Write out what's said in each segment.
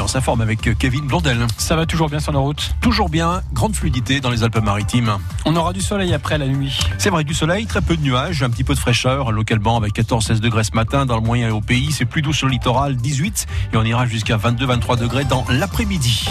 on s'informe avec Kevin Blondel. Ça va toujours bien sur nos routes Toujours bien, grande fluidité dans les Alpes-Maritimes. On aura du soleil après la nuit. C'est vrai, du soleil, très peu de nuages, un petit peu de fraîcheur, localement avec 14-16 degrés ce matin dans le moyen et au pays. C'est plus doux sur le littoral, 18, et on ira jusqu'à 22-23 degrés dans l'après-midi.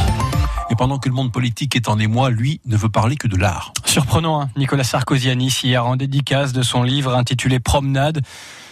Et pendant que le monde politique est en émoi, lui ne veut parler que de l'art. Surprenant, hein Nicolas Sarkozy à Nice hier en dédicace de son livre intitulé Promenade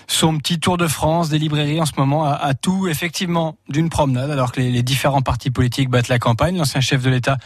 son petit tour de France des librairies en ce moment a, tout effectivement d'une promenade alors que les, différents partis politiques battent la campagne. L'ancien chef de l'État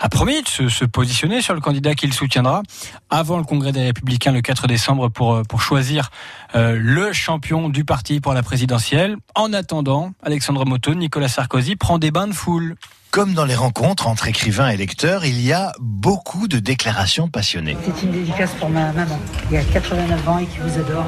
a promis de se, positionner sur le candidat qu'il soutiendra avant le congrès des Républicains le 4 décembre pour, euh, choisir euh, le champion du parti pour la présidentielle. En attendant, Alexandre Moto, Nicolas Sarkozy prend des bains de foule. Comme dans les rencontres entre écrivains et lecteurs, il y a beaucoup de déclarations passionnées. C'est une dédicace pour ma maman, qui a 89 ans et qui vous adore.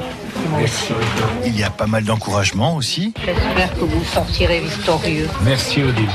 Il y a pas mal d'encouragement aussi. J'espère que vous sortirez victorieux. Merci Odile.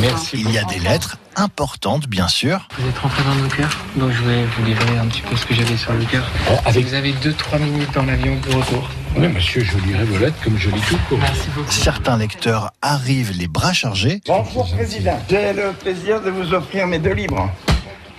Merci. Il y a des lettres importantes, bien sûr. Vous êtes rentré dans nos cœurs, donc je vais vous livrer un petit peu ce que j'avais sur le cœur. Euh, vous avez 2-3 minutes dans l'avion de retour. Oui, monsieur, je lirai vos lettres comme je lis tout. Merci beaucoup. Certains lecteurs arrivent les bras chargés. Bonjour, Président. J'ai le plaisir de vous offrir mes deux livres.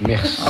Merci.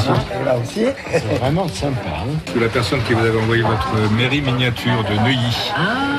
Là aussi. C'est vraiment sympa. Hein. la personne qui vous avait envoyé votre mairie miniature de Neuilly. Ah.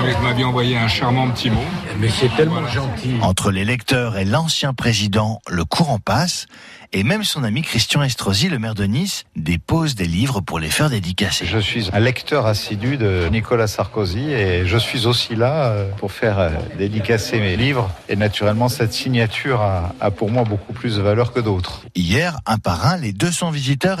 Vous m'aviez envoyé un charmant petit mot. Mais c'est tellement gentil. Entre les lecteurs et l'ancien président, le courant passe. Et même son ami Christian Estrosi, le maire de Nice, dépose des livres pour les faire dédicacer. Je suis un lecteur assidu de Nicolas Sarkozy et je suis aussi là euh, pour faire euh, dédicacer mes livres. Et naturellement, cette signature a, a pour moi beaucoup plus de valeur que d'autres. Hier, un par un, les 200 visiteurs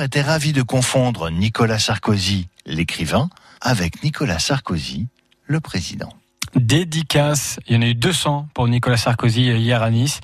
étaient ravis de confondre Nicolas Sarkozy, l'écrivain, avec Nicolas Sarkozy, le président dédicace. Il y en a eu 200 pour Nicolas Sarkozy hier à Nice.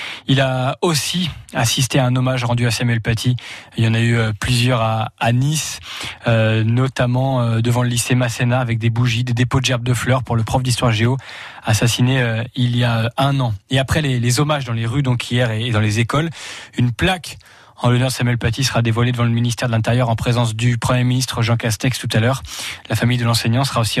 Il a aussi assisté à un hommage rendu à Samuel Paty. Il y en a eu euh, plusieurs à, Nice, euh, notamment euh, devant le lycée Masséna avec des bougies, des dépôts de gerbes de fleurs pour le prof d'histoire géo assassiné il y a un an. Et après les hommages dans les rues donc hier et dans les écoles, une plaque en l'honneur Samuel Paty sera dévoilé devant le ministère de l'Intérieur en présence du Premier ministre Jean Castex tout à l'heure. La famille de l'enseignant sera aussi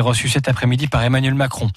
reçue cet après-midi par Emmanuel Macron.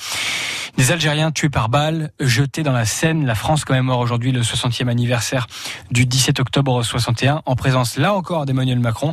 Des Algériens tués par balles, jetés dans la Seine. La France commémore aujourd'hui le 60e anniversaire du 17 octobre 61 en présence là encore d'Emmanuel Macron.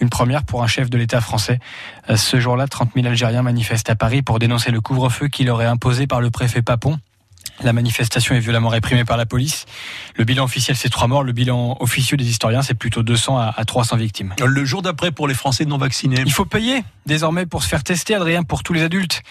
Une première pour un chef de l'État français. Ce jour-là, 30 000 Algériens manifestent à Paris pour dénoncer le couvre-feu qui leur est imposé par le préfet Papon. La manifestation est violemment réprimée par la police. Le bilan officiel, c'est trois morts. Le bilan officieux des historiens, c'est plutôt 200 à 300 victimes. Le jour d'après, pour les Français non vaccinés. Il faut payer désormais pour se faire tester, Adrien, pour tous les adultes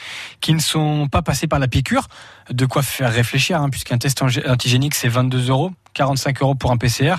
qui ne sont pas passés par la piqûre. De quoi faire réfléchir, hein, puisqu'un test antigénique, c'est 22 euros. 45 euros pour un PCR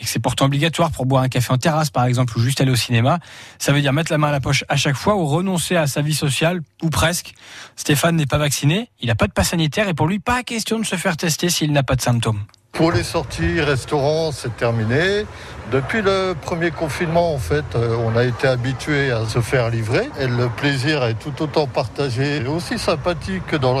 et que c'est pourtant obligatoire pour boire un café en terrasse par exemple ou juste aller au cinéma, ça veut dire mettre la main à la poche à chaque fois ou renoncer à sa vie sociale ou presque. Stéphane n'est pas vacciné, il n'a pas de passe sanitaire et pour lui pas question de se faire tester s'il n'a pas de symptômes. Pour les sorties restaurants, c'est terminé. Depuis le premier confinement, en fait, euh, on a été habitué à se faire livrer et le plaisir est tout autant partagé et aussi sympathique que dans le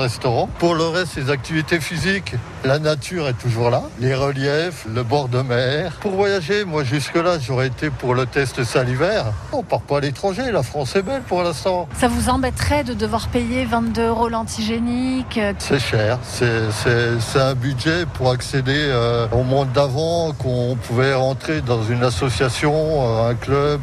restaurant. Pour le reste, les activités physiques, la nature est toujours là, les reliefs, le bord de mer. Pour voyager, moi jusque-là, j'aurais été pour le test salivaire. On part pas à l'étranger, la France est belle pour l'instant. Ça vous embêterait de devoir payer 22 euros l'antigénique C'est cher, c'est un budget pour accéder euh, au monde d'avant qu'on pouvait rentrer dans une association, euh, un club,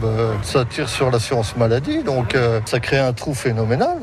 euh, ça tire sur l'assurance maladie, donc ça crée un trou phénoménal.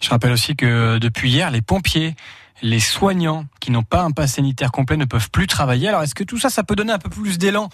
Je rappelle aussi que depuis hier, les pompiers les soignants qui n'ont pas un pass sanitaire complet ne peuvent plus travailler. Alors est-ce que tout ça, ça peut donner un peu plus d'élan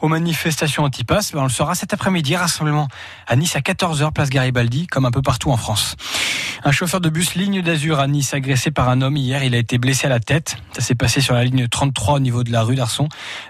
aux manifestations anti-pass? Ben, On le saura cet après-midi, rassemblement à Nice à 14h, place Garibaldi, comme un peu partout en France. Un chauffeur de bus ligne d'Azur à Nice agressé par un homme hier, il a été blessé à la tête. Ça s'est passé sur la ligne 33 au niveau de la rue d'Arson.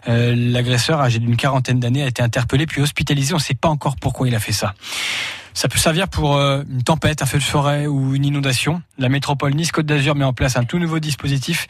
Euh, l'agresseur, âgé d'une quarantaine d'années, a été interpellé puis hospitalisé. On ne sait pas encore pourquoi il a fait ça. Ça peut servir pour euh, une tempête, un feu de forêt ou une inondation. La métropole Nice-Côte d'Azur met en place un tout nouveau dispositif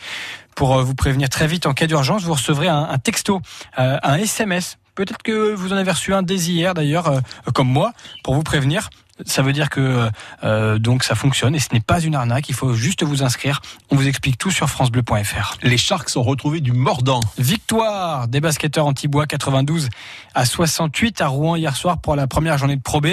pour euh, vous prévenir très vite en cas d'urgence. Vous recevrez un, texto, euh, un SMS Peut-être que vous en avez reçu un dès hier d'ailleurs, comme moi, pour vous prévenir Ça veut dire que euh, donc ça fonctionne et ce n'est pas une arnaque. Il faut juste vous inscrire. On vous explique tout sur francebleu.fr. Les Sharks ont retrouvé du mordant. Victoire des basketteurs anti-bois 92 à 68 à Rouen hier soir pour la première journée de Pro B.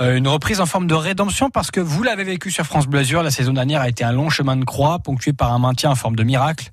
Euh, une reprise en forme de rédemption parce que vous l'avez vécu sur France Bleu Azur. La saison dernière a été un long chemin de croix ponctué par un maintien en forme de miracle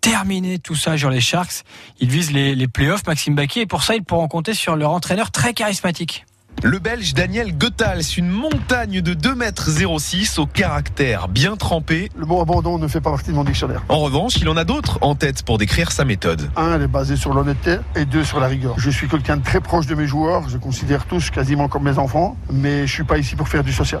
terminer tout ça sur les Sharks. Ils visent les, les playoffs, Maxime Baquier, et pour ça, ils pourront compter sur leur entraîneur très charismatique. Le Belge Daniel Goethals, une montagne de 2 mètres 06 au caractère bien trempé. Le mot abandon ne fait pas partie de mon dictionnaire. En revanche, il en a d'autres en tête pour décrire sa méthode. Un, elle est basée sur l'honnêteté et deux, sur la rigueur. Je suis quelqu'un de très proche de mes joueurs, je considère tous quasiment comme mes enfants, mais je suis pas ici pour faire du social.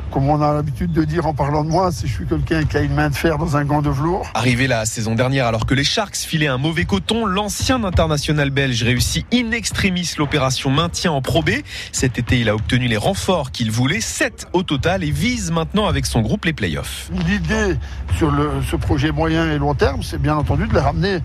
Comme on a l'habitude de dire en parlant de moi, c'est je suis quelqu'un qui a une main de fer dans un gant de velours. Arrivé la saison dernière alors que les Sharks filaient un mauvais coton, l'ancien international belge réussit in extremis l'opération maintien en Pro B. Cet été, il a obtenu les renforts qu'il voulait, 7 au total, et vise maintenant avec son groupe les playoffs. L'idée sur le, ce projet moyen et long terme, c'est bien entendu de les ramener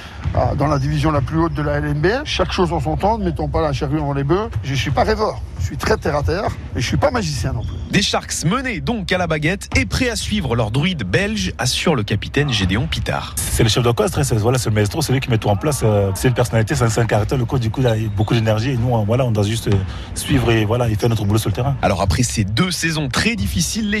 à, dans la division la plus haute de la LNBL. Chaque chose en son temps, ne mettons pas la charrue avant les bœufs. Je suis pas rêveur, je suis très terre à terre, et je suis pas magicien non plus. Des Sharks menés donc à la baguette et prêts à suivre leur druide belge, assure le capitaine Gédéon Pitard. C'est le chef d'orchestre, c'est voilà, le maestro, c'est lui qui met tout en place. euh, C'est une personnalité, c'est un caractère. Le coach, du coup, il a beaucoup d'énergie et nous, euh, voilà, on doit juste euh, suivre et voilà, et faire notre boulot sur le terrain. Alors après ces deux saisons très difficiles, les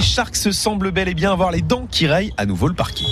Sharks semblent bel et bien avoir les dents qui rayent à nouveau le parquet.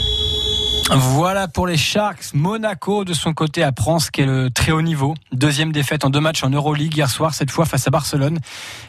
Voilà pour les Sharks. Monaco, de son côté, apprend ce qu'est le très haut niveau. Deuxième défaite en deux matchs en Euroleague hier soir, cette fois face à Barcelone.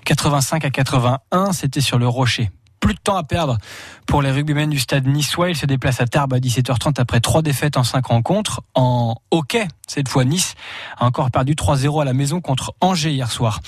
85 à 81, c'était sur le Rocher. Plus de temps à perdre pour les rugbymen du stade niçois. Ils se déplacent à Tarbes à 17h30 après trois défaites en cinq rencontres. En hockey, cette fois Nice a encore perdu 3-0 à la maison contre Angers hier soir.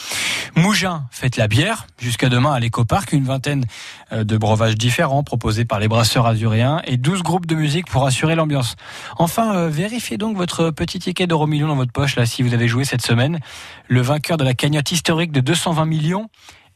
Mougin fête la bière jusqu'à demain à l'Ecopark. Une vingtaine euh, de breuvages différents proposés par les brasseurs azuréens et 12 groupes de musique pour assurer l'ambiance. Enfin, euh, vérifiez donc votre petit ticket d'euro million dans votre poche là si vous avez joué cette semaine. Le vainqueur de la cagnotte historique de 220 millions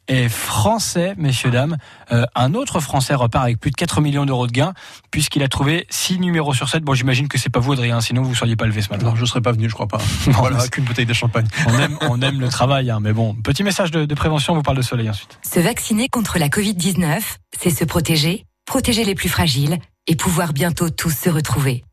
est français, messieurs, dames. Euh, un autre français repart avec plus de 4 millions d'euros de gains, puisqu'il a trouvé 6 numéros sur 7. Bon, j'imagine que c'est pas vous, Adrien, sinon vous ne seriez pas levé ce matin. Non, je serais pas venu, je crois pas. Non, voilà, qu'une bouteille de champagne. On aime, on aime le travail, hein, mais bon. Petit message de, de prévention, on vous parle de soleil ensuite. Se vacciner contre la Covid-19, c'est se protéger, protéger les plus fragiles et pouvoir bientôt tous se retrouver.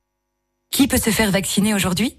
Qui peut se faire vacciner aujourd'hui?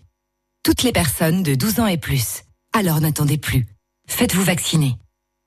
Toutes les personnes de 12 ans et plus. Alors n'attendez plus. Faites-vous vacciner.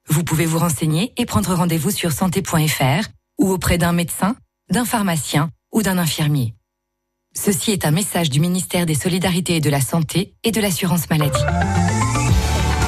Vous pouvez vous renseigner et prendre rendez-vous sur santé.fr ou auprès d'un médecin, d'un pharmacien ou d'un infirmier. Ceci est un message du ministère des Solidarités et de la Santé et de l'Assurance Maladie.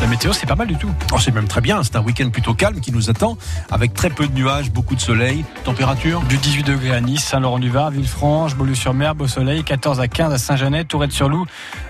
La météo, c'est pas mal du tout. Oh, c'est même très bien, c'est un week-end plutôt calme qui nous attend, avec très peu de nuages, beaucoup de soleil. Température Du 18 degrés à Nice, Saint-Laurent-du-Var, Villefranche, Beaulieu-sur-Mer, Beau Soleil, 14 à 15 à Saint-Jeannet, Tourette-sur-Loup,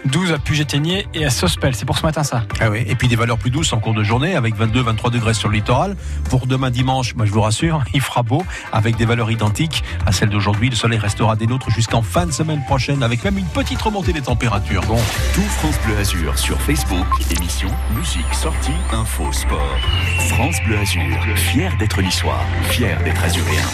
12 à Puget-Ténier et à Sospel. C'est pour ce matin ça. Ah oui, et puis des valeurs plus douces en cours de journée, avec 22-23 degrés sur le littoral. Pour demain dimanche, moi je vous rassure, il fera beau, avec des valeurs identiques à celles d'aujourd'hui. Le soleil restera des nôtres jusqu'en fin de semaine prochaine, avec même une petite remontée des températures. Bon, Tout France Bleu Azur sur Facebook, émission, musique, sortie, info, sport. France Bleu Azur, fier d'être niçois, fier d'être azuréen.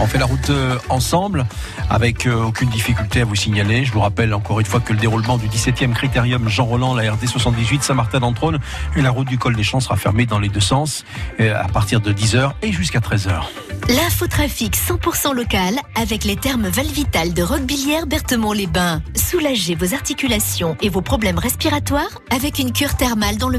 On fait la route euh, ensemble avec euh, aucune difficulté à vous signaler. Je vous rappelle encore une fois que le déroulement du 17e critérium Jean Roland, la RD 78 Saint-Martin-d'Entrône et la route du col des Champs sera fermée dans les deux sens euh, à partir de 10h et jusqu'à 13h. L'infotrafic 100% local avec les termes Valvital de Roquebillière Berthemont-les-Bains. Soulagez vos articulations et vos problèmes respiratoires avec une cure thermale dans le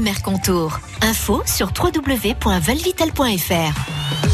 Mercontour. Info sur www.valvital.fr.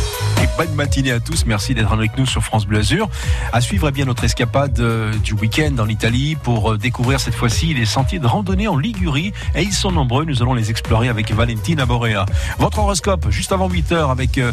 Bonne matinée à tous. Merci d'être avec nous sur France Bleu Azur. À suivre eh bien notre escapade euh, du week-end en Italie pour euh, découvrir cette fois-ci les sentiers de randonnée en Ligurie. Et ils sont nombreux. Nous allons les explorer avec Valentina Borea. Votre horoscope juste avant 8 heures avec euh,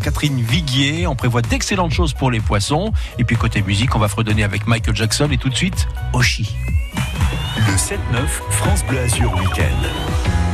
Catherine Viguier. On prévoit d'excellentes choses pour les poissons. Et puis côté musique, on va fredonner avec Michael Jackson et tout de suite Oshi. Le 7-9, France Bleu Azur Week-end.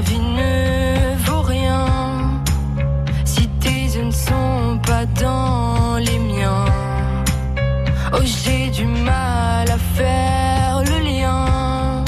La vie ne vaut rien si tes yeux ne sont pas dans les miens. Oh, j'ai du mal à faire le lien.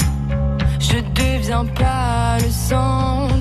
Je deviens pas le sentiment.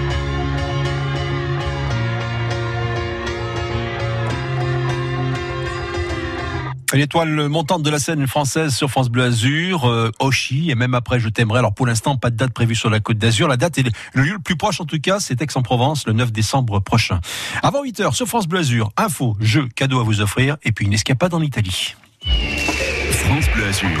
L'étoile montante de la scène française sur France Bleu Azur, euh, Oshi, et même après Je t'aimerai. Alors pour l'instant, pas de date prévue sur la côte d'Azur. La date est le lieu le plus proche en tout cas, c'est Aix-en-Provence, le 9 décembre prochain. Avant 8 heures sur France Bleu Azur, info, jeux, cadeaux à vous offrir, et puis une escapade en Italie. France Bleu Azur.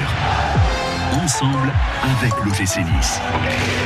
Ensemble avec l'OGC Nice.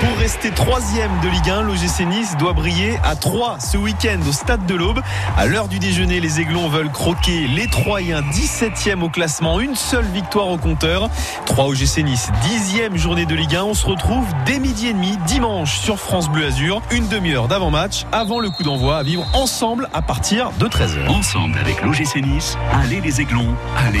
Pour rester troisième de Ligue 1, l'OGC Nice doit briller à 3 ce week-end au Stade de l'Aube. À l'heure du déjeuner, les Aiglons veulent croquer les Troyens 17e au classement, une seule victoire au compteur. 3 OGC Nice, 10e journée de Ligue 1. On se retrouve dès midi et demi dimanche sur France Bleu Azur. Une demi-heure d'avant-match avant le coup d'envoi à vivre ensemble à partir de 13h. Ensemble avec l'OGC Nice, allez les Aiglons, allez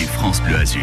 France Bleu Azur.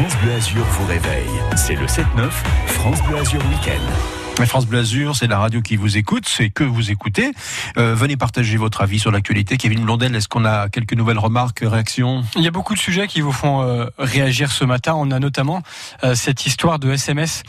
France Bleu Azur vous réveille. C'est le 7-9, France Bleu Azur Week-end. Mais France Bleu Azur, c'est la radio qui vous écoute, c'est que vous écoutez. Euh, venez partager votre avis sur l'actualité. Kevin Blondel, est-ce qu'on a quelques nouvelles remarques, réactions? Il y a beaucoup de sujets qui vous font euh, réagir ce matin. On a notamment euh, cette histoire de SMS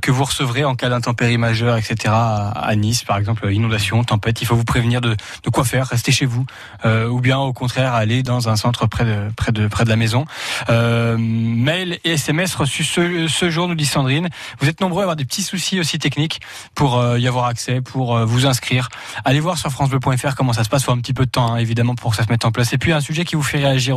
que vous recevrez en cas d'intempérie majeure, etc. À, Nice, par exemple, inondation, tempête. Il faut vous prévenir de, quoi faire, rester chez vous, ou bien au contraire aller dans un centre près de près de près de la maison. Mail et SMS reçus ce jour, nous dit Sandrine. Vous êtes nombreux à avoir des petits soucis aussi techniques pour euh, y avoir accès, pour euh, vous inscrire. Allez voir sur francebleu.fr comment ça se passe. Faut un petit peu de temps, hein, évidemment, pour que ça se mette en place. Et puis un sujet qui vous fait réagir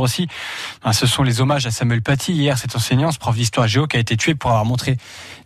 aussi, hein, ce sont les hommages à Samuel Paty. Hier, cet enseignant, ce prof d'histoire géo, qui a été tué pour avoir montré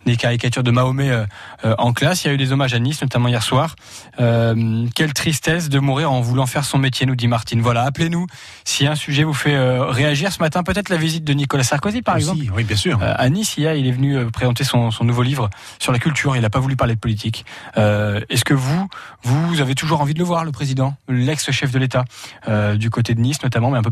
des caricatures de Mahomet euh, euh, en classe. Il y a eu des hommages à Nice, notamment hier soir. Euh, quelle tristesse de mourir en voulant faire son métier, nous dit Martine. Voilà, appelez-nous si un sujet vous fait réagir ce matin. Peut-être la visite de Nicolas Sarkozy, par Aussi, exemple. Oui, bien sûr. À Nice, hier, il est venu présenter son, son nouveau livre sur la culture. Il n'a pas voulu parler de politique. Euh, Est-ce que vous, vous avez toujours envie de le voir, le président, l'ex-chef de l'État, euh, du côté de Nice notamment, mais un peu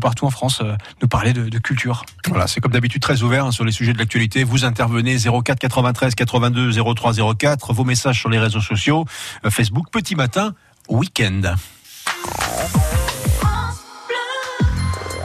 partout en France, euh, nous parler de, de culture? Voilà, c'est comme d'habitude très ouvert hein, sur les sujets de l'actualité. Vous intervenez 04 93 82 03 04. Vos messages sur les réseaux sociaux, euh, Facebook, Petit Matin, Week-end.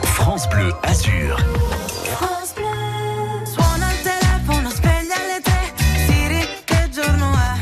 France Bleu Azur.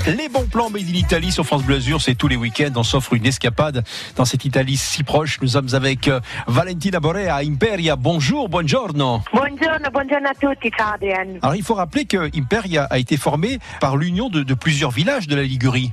Les bons plans Made in Italie sur France Bleu Azur, c'est tous les week-ends. On s'offre une escapade dans cette Italie si proche. Nous sommes avec euh, Valentina Borea à Imperia. Bonjour, buongiorno. Buongiorno, buongiorno a tutti, ciao Adrian. Alors il faut rappeler que Imperia a été formé par l'union de, de plusieurs villages de la Ligurie.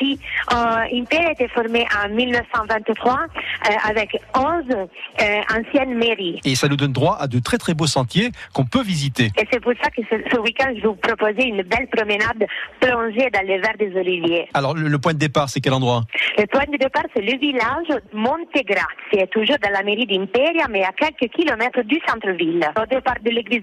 Si, euh, Imperia a été formé en 1923 euh, avec 11 euh, anciennes mairies. Et ça nous donne droit à de très très beaux sentiers qu'on peut visiter. Et c'est pour ça que ce, ce week-end, je vous proposer une belle promenade plongée dans les verts des oliviers. Alors le, le point de départ, c'est quel endroit? Le point de départ, c'est le village Montegrazie, toujours dans la mairie d'Imperia, mais à quelques kilomètres du centre-ville. Au départ de l'église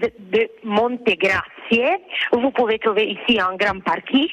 de Montegrazie, vous pouvez trouver ici un grand parking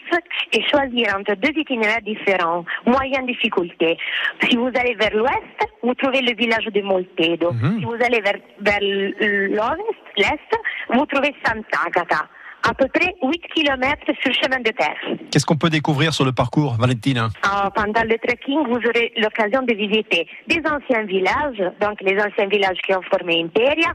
et choisir entre deux itinéraires différents, moyenne difficulté. Si vous allez vers l'ouest, vous trouvez le village de Moltedo. Si vous allez vers, vers l'ouest, l'est, vous trouvez Sant'Agata. À peu près 8 kilomètres sur chemin de terre. Qu'est-ce qu'on peut découvrir sur le parcours, Valentina? Euh, pendant le trekking, vous aurez l'occasion de visiter des anciens villages, donc les anciens villages qui ont formé Imperia,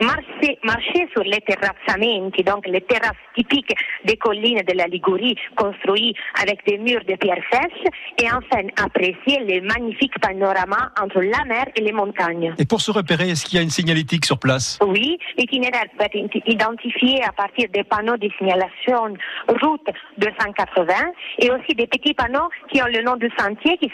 marcher, marcher sur les terrazzamenti, donc les terrasses typiques des collines de la Ligurie, construites avec des murs de pierre sèche, et enfin apprécier les magnifiques panoramas entre la mer et les montagnes. Et pour se repérer, est-ce qu'il y a une signalétique sur place? Oui, l'itinéraire peut être identi- identifié à partir des panneaux de signalation route 280 et aussi des petits panneaux qui ont le nom du sentier qui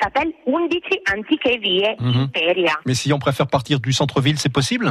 s'appelle Undici Antiche Vie. Imperia. Mais si on préfère partir du centre-ville, c'est possible?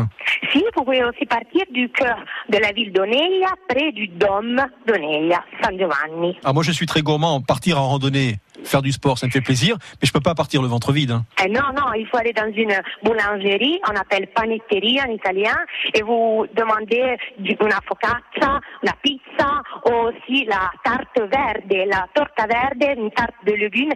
Si, vous pouvez aussi partir du cœur de la ville d'Oneglia, près du dôme d'Oneglia, San Giovanni. Ah, moi, je suis très gourmand. Partir en randonnée, faire du sport, ça me fait plaisir, mais je peux pas partir le ventre vide. hein. Eh non, non, il faut aller dans une boulangerie, on appelle panetteria en italien, et vous demandez du- una focaccia, la pizza, ou aussi la tarte verde, la torta verde, une tarte de légumes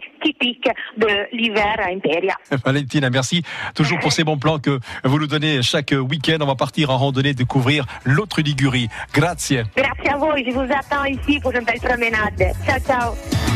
typique de l'hiver à Imperia. Valentina, merci toujours pour ces bons plans que vous nous donnez chaque week-end. On va partir en randonnée découvrir l'autre Ligurie. Grazie. Grazie a voi, je vous attends ici pour une belle promenade. Ciao, ciao.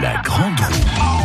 La grande roue.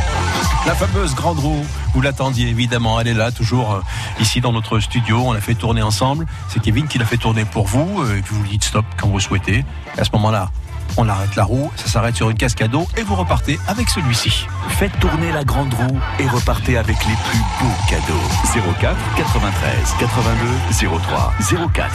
La fameuse grande roue, vous l'attendiez évidemment, elle est là, toujours euh, ici dans notre studio. On l'a fait tourner ensemble. C'est Kevin qui l'a fait tourner pour vous, euh, et vous dites stop quand vous souhaitez. Et à ce moment-là, on arrête la roue, ça s'arrête sur une cascade d'eau et vous repartez avec celui-ci. Faites tourner la grande roue et repartez avec les plus beaux cadeaux. 04 93 82 03 04.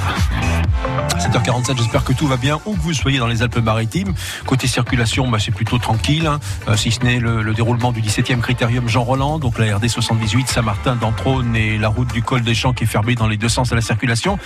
7h47, j'espère que tout va bien, où que vous soyez dans les Alpes-Maritimes. Côté circulation, bah, c'est plutôt tranquille, hein, euh, si ce n'est le, le déroulement du 17e critérium Jean Roland, donc la RD 78 Saint-Martin d'Entrône et la route du col des Champs qui est fermée dans les deux sens à la circulation,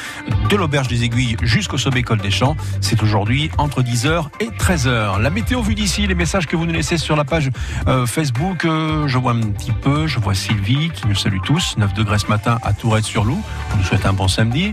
de l'auberge des Aiguilles jusqu'au sommet col des Champs. C'est aujourd'hui entre 10h et 13h. La météo vue d'ici, les messages que vous nous laissez sur la page euh, Facebook, euh, je vois un petit peu, je vois Sylvie qui nous salue tous, 9 degrés ce matin à Tourette-sur-Loup, on nous souhaite un bon samedi.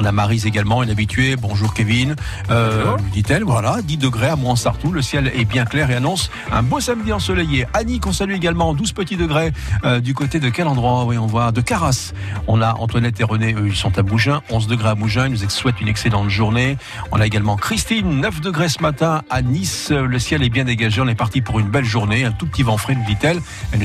On a Marise également, une habituée. Bonjour Kevin, euh, lui dit-elle. Voilà, 10 degrés à Mouansartou. Le ciel est bien clair et annonce un beau samedi ensoleillé. Annie, qu'on salue également, 12 petits degrés euh, du côté de quel endroit? Oui, on voit de Caras. On a Antoinette et René, eux, ils sont à Mougins, 11 degrés à Mougins. Ils nous souhaitent une excellente journée. On a également Christine, 9 degrés ce matin à Nice. Euh, Le ciel est bien dégagé. On est parti pour une belle journée. Un tout petit vent frais, nous dit-elle. Elle nous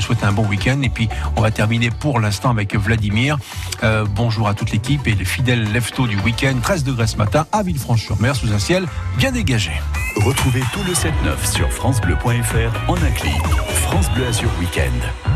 souhaite un bon week-end. Et puis, on va terminer pour l'instant avec Vladimir. Euh, bonjour à toute l'équipe et les fidèles leftos du week-end. 13 degrés ce matin à Villefranche-sur-Mer sous un ciel bien dégagé. Retrouvez tout le 7-9 sur FranceBleu.fr en un clic. France Bleu Azur Week-end.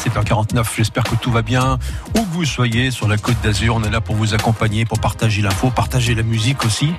7h49, j'espère que tout va bien. Où que vous soyez sur la côte d'Azur, on est là pour vous accompagner, pour partager l'info, partager la musique aussi.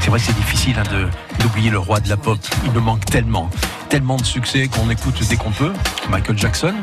C'est vrai que c'est difficile hein, de d'oublier le roi de la pop. Il me manque tellement, tellement de succès qu'on écoute dès qu'on peut. Michael Jackson,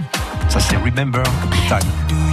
ça c'est Remember the Time.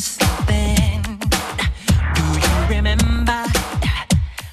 Do you remember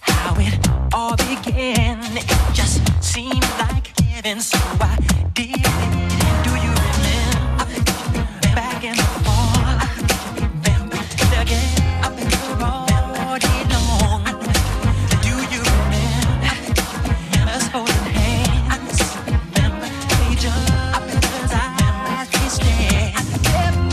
how it all began? It just seemed like heaven, so I did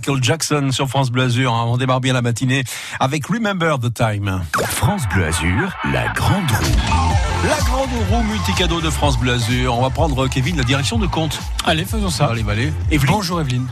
Michael Jackson sur France Bleu Azur. hein. On démarre bien la matinée avec Remember the Time. France Bleu Azur, la grande roue. La grande roue multicado de France Bleu Azur. On va prendre, Kevin, la direction de compte. Allez, faisons ça. Allez, allez. Evelyne. Bonjour Evelyne.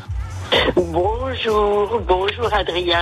Bonjour, bonjour Adrien.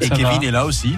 Et Kevin est là aussi.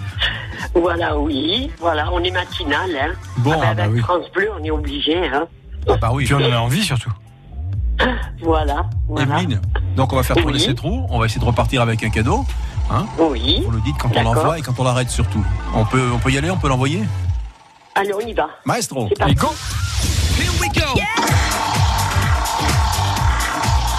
Voilà, oui, voilà, on est matinal. Hein. Bon, Ah ben, ah bah avec oui. France Bleu, on est obligé. Hein. Ah bah oui. Puis on en a envie surtout. Voilà, voilà. Evelyne, donc on va faire tourner Oui. cette roue. On va essayer de repartir avec un cadeau. Hein Oui. Vous le dites quand on l'envoie et quand on l'arrête surtout. On peut, on peut y aller, on peut l'envoyer Allez, on y va. Maestro. Parti. go Here we go.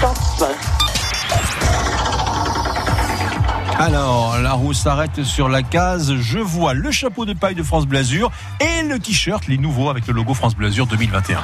Top. Alors, la roue s'arrête sur la case. Je vois le chapeau de paille de France Blasure et le t-shirt, les nouveaux avec le logo France Blasure 2021.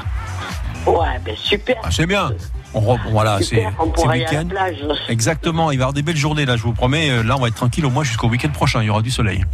Ouais, ben super. Ah, c'est bien. On voilà, c'est week-end. plage. Exactement, il va y avoir des belles journées là, je vous promets. Euh, Là, on va être tranquille au moins jusqu'au week-end prochain. Il y aura du soleil.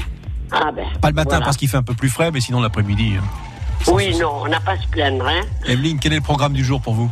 Ah ben. Pas le matin voilà. parce qu'il fait un peu plus frais, mais sinon l'après-midi. euh. Oui, non, on n'a pas à se plaindre. Hein. Evelyne, quel est le programme du jour pour vous?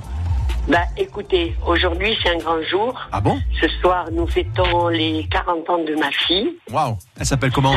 Bah, écoutez, aujourd'hui, c'est un grand jour. Ah bon? Ce soir, nous fêtons les 40 ans de ma fille, Waouh Elle s'appelle comment?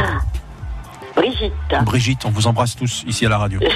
Brigitte. Brigitte, on vous embrasse tous ici à la radio.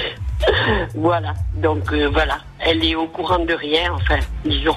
Voilà, donc euh, voilà, elle est au courant de rien, enfin, disons.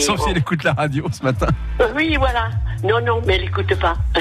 Sauf si elle écoute la radio ce matin. Euh, Oui, voilà. Non, non, mais elle écoute pas.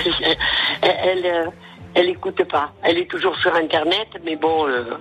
elle, elle, euh, elle écoute pas. Elle est toujours sur Internet, mais bon, euh,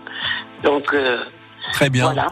donc euh, Très bien. voilà.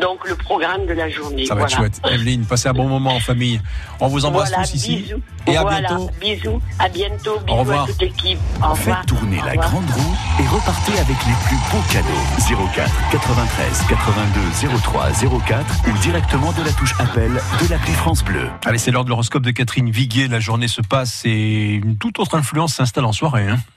Donc le programme de la journée. Ça va voilà. être chouette. Evelyne, passez un bon moment en famille. On vous embrasse Voilà, tous ici. bisous. Et à Voilà, bientôt. Bisous, à bientôt, bisous revoir. à toute l'équipe. Au revoir. Faites tourner Au la revoir. grande roue et repartez avec les plus beaux cadeaux. 04 93 82 03 04 ou directement de la touche appel de l'appli France Bleu. Allez, c'est l'heure de l'horoscope de Catherine Viguier. La journée se passe et une toute autre influence s'installe en soirée. hein.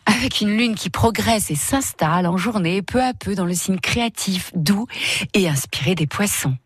Avec une lune qui progresse et s'installe en journée peu à peu dans le signe créatif, doux et inspiré des poissons.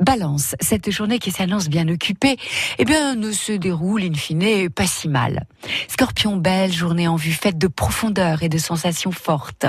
Balance, cette journée qui s'annonce bien occupée, eh bien, ne se déroule in fine pas si mal. Scorpion, belle journée en vue, faite de profondeur et de sensations fortes.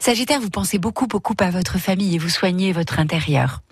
Sagittaire, vous pensez beaucoup, beaucoup à votre famille et vous soignez votre intérieur.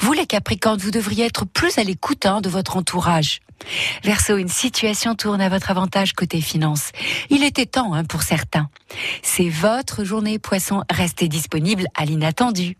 Vous, les Capricornes, vous devriez être plus à l'écoute hein, de votre entourage. Verseau, une situation tourne à votre avantage côté finance. Il était temps hein, pour certains. C'est votre journée, Poisson. Restez disponible à l'inattendu.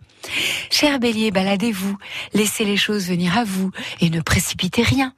Cher Bélier, baladez-vous. Laissez les choses venir à vous et ne précipitez rien.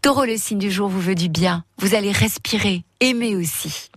Taureau, le signe du jour vous veut du bien. Vous allez respirer, aimer aussi.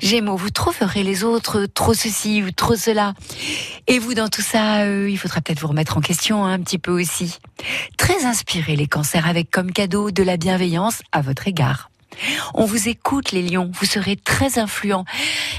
Gémeaux, vous trouverez les autres trop ceci ou trop cela. Et vous, dans tout ça, euh, il faudra peut-être vous remettre en question hein, un petit peu aussi. Très inspiré les cancers avec comme cadeau de la bienveillance à votre égard. On vous écoute les lions, vous serez très influents.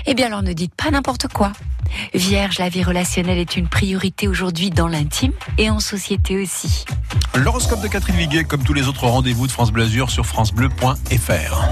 Eh bien alors ne dites pas n'importe quoi. Vierge, la vie relationnelle est une priorité aujourd'hui dans l'intime et en société aussi. L'horoscope de Catherine Viguet, comme tous les autres rendez-vous de France Bleu Azur sur francebleu.fr.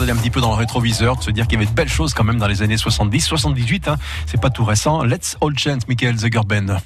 regarder un petit peu dans le rétroviseur, de se dire qu'il y avait de belles choses quand même dans les années 70, 78, hein. c'est pas tout récent. Let's All Chant, Michael Zuckerben.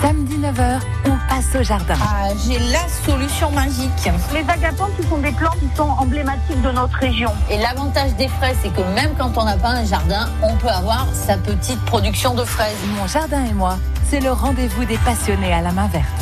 Samedi 9h, on passe au jardin. Ah, J'ai la solution magique. Les agapantes, ce sont des plantes qui sont emblématiques de notre région. Et l'avantage des fraises, c'est que même quand on n'a pas un jardin, on peut avoir sa petite production de fraises. Mon jardin et moi, c'est le rendez-vous des passionnés à la main verte.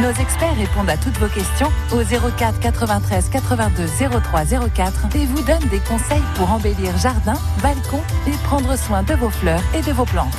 Nos experts répondent à toutes vos questions au 04 93 82 03 04 et vous donnent des conseils pour embellir jardin, balcon et prendre soin de vos fleurs et de vos plantes.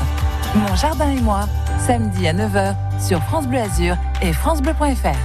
Mon jardin et moi, samedi à 9h sur France Bleu Azur et francebleu.fr.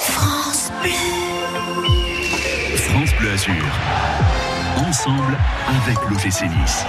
France Bleu. France Bleu Azur. Ensemble avec l'OGC Nice.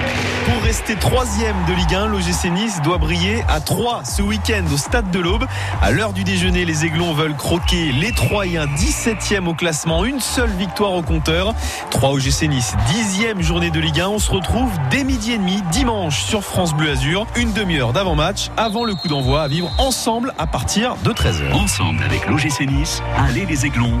Pour rester troisième de Ligue 1, l'OGC Nice doit briller à 3 ce week-end au Stade de l'Aube. À l'heure du déjeuner, les Aiglons veulent croquer les Troyens 17e au classement, une seule victoire au compteur. 3 OGC Nice, 10e journée de Ligue 1. On se retrouve dès midi et demi dimanche sur France Bleu Azur. Une demi-heure d'avant-match avant le coup d'envoi à vivre ensemble à partir de 13h. Ensemble avec l'OGC Nice, allez les Aiglons,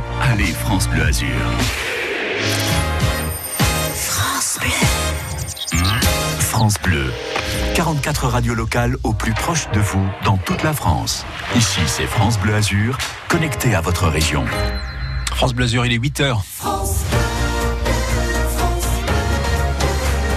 allez France Bleu Azur. France Bleu. 44 radios locales au plus proche de vous dans toute la France. Ici, c'est France Bleu Azur, connecté à votre région. France Bleu Azur, il est 8h.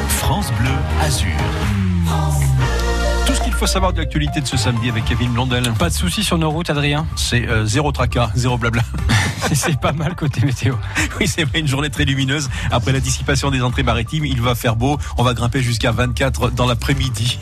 France Bleu Azur. Tout ce qu'il faut savoir de l'actualité de ce samedi avec Kevin Blondel. Pas de soucis sur nos routes, Adrien? C'est euh, zéro tracas, zéro blabla. C'est pas mal côté météo. Oui, c'est vrai, une journée très lumineuse. Après la dissipation des entrées maritimes, il va faire beau. On va grimper jusqu'à 24 dans l'après-midi.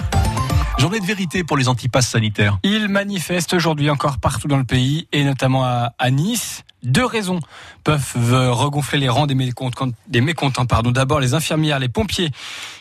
Journée de vérité pour les antipasses sanitaires. Il manifeste aujourd'hui encore partout dans le pays et notamment à, à Nice. Deux raisons peuvent euh, regonfler les rangs des mécontents. Des mécontents pardon. D'abord, les infirmières, les pompiers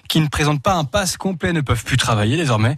qui ne présentent pas un pass complet ne peuvent plus travailler désormais.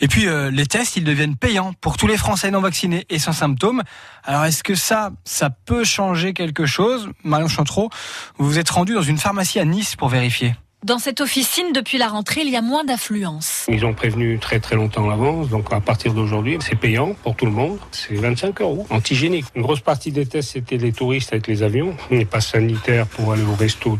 Et puis, euh, les tests, ils deviennent payants pour tous les Français non vaccinés et sans symptômes. Alors, est-ce que ça, ça peut changer quelque chose? Marion Chantreau, vous vous êtes rendu dans une pharmacie à Nice pour vérifier. Dans cette officine, depuis la rentrée, il y a moins d'affluence. Ils ont prévenu très très longtemps en avance, donc à partir d'aujourd'hui, c'est payant pour tout le monde. C'est 25 euros, antigénique. Une grosse partie des tests, c'était les touristes avec les avions, les passes sanitaires pour aller au resto,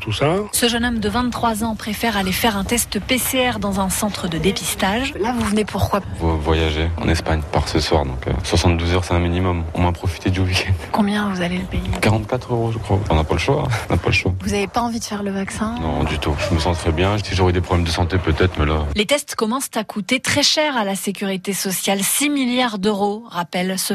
tout ça. Ce jeune homme de 23 ans préfère aller faire un test PCR dans un centre de dépistage. Là, vous venez pourquoi? Vo- Voyager en Espagne par ce soir, donc euh, 72 heures c'est un minimum. On m'a profité du week-end. Combien vous allez le payer? 44 euros je crois. On n'a pas le choix, hein. on n'a pas le choix. Vous n'avez pas envie de faire le vaccin? Non du tout, je me sens très bien. Si j'aurais des problèmes de santé peut-être, mais là... Les tests commencent à coûter très cher à la sécurité sociale, 6 milliards d'euros, rappelle ce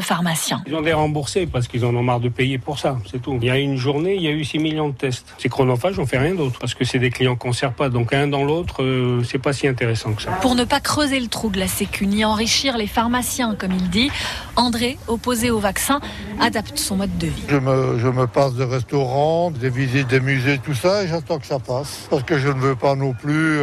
pharmacien. Ils ont des remboursés parce qu'ils en ont marre de payer pour ça, c'est tout. Il y a une journée, il y a eu 6 millions de tests. C'est chronophage, on fait rien d'autre parce que c'est des clients qu'on sert pas. Donc un dans l'autre, euh, c'est pas si intéressant que ça. Pour ne pas creuser le trou de la sécu ni enrichir les pharmaciens, comme il dit, André, opposé au vaccin, adapte son mode de vie. Je me, je me passe de restaurants, des visites des musées, tout ça, et j'attends que ça passe. Parce que je ne veux pas non plus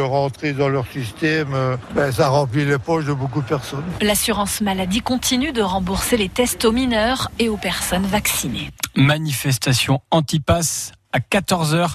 rentrer dans leur système. euh, Ben, ça remplit les poches de beaucoup de personnes. L'assurance maladie continue de rembourser les tests aux mineurs et aux personnes vaccinées. Manifestation anti-pass à 14h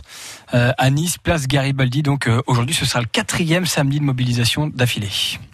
euh, à Nice, place Garibaldi. Donc euh, aujourd'hui, ce sera le quatrième samedi de mobilisation d'affilée.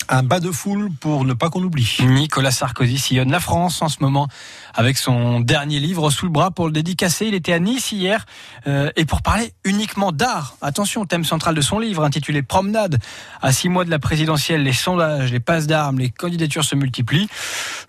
Un bas de foule pour ne pas qu'on oublie. Nicolas Sarkozy sillonne la France en ce moment avec son dernier livre sous le bras pour le dédicacer. Il était à Nice hier euh, et pour parler uniquement d'art. Attention, thème central de son livre intitulé Promenade. À six mois de la présidentielle, les sondages, les passes d'armes, les candidatures se multiplient.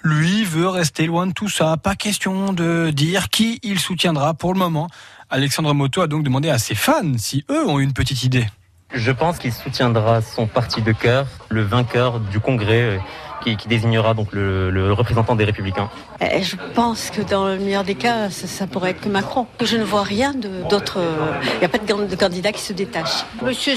Lui veut rester loin de tout ça. Pas question de dire qui il soutiendra pour le moment. Alexandre Moto a donc demandé à ses fans si eux ont une petite idée. Je pense qu'il soutiendra son parti de cœur, le vainqueur du congrès euh, qui, qui désignera donc le, le représentant des Républicains. Eh, Je pense que dans le meilleur des cas, ça, ça pourrait être que Macron. Je ne vois rien d'autre. euh, Il n'y a pas de, can- de candidat qui se détache. Monsieur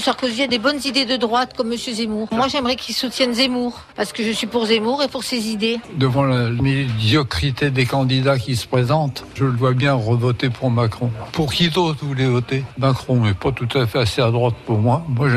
Sarkozy a des bonnes idées de droite comme Monsieur Zemmour. Moi, j'aimerais qu'il soutienne Zemmour parce que je suis pour Zemmour et pour ses idées. Devant la médiocrité des candidats qui se présentent, je le vois bien revoter pour Macron. Pour qui d'autre vous voulez voter? Macron n'est pas tout à fait assez à droite pour moi. Moi,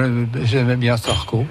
j'aimais bien Sarko.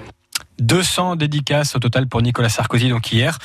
200 dédicaces au total pour Nicolas Sarkozy donc hier.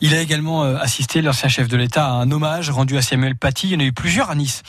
Il a également euh, assisté l'ancien chef de l'État à un hommage rendu à Samuel Paty. Il y en a eu plusieurs à Nice,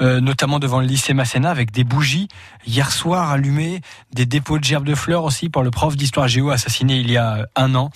euh, notamment devant le lycée Masséna avec des bougies hier soir allumées, des dépôts de gerbes de fleurs aussi pour le prof d'histoire géo assassiné il y a euh, un an.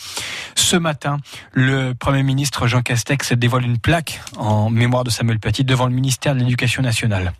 Ce matin, le Premier ministre Jean Castex dévoile une plaque en mémoire de Samuel Paty devant le ministère de l'Éducation nationale.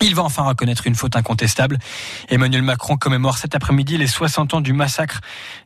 Il va enfin reconnaître une faute incontestable. Emmanuel Macron commémore cet après-midi les 60 ans du massacre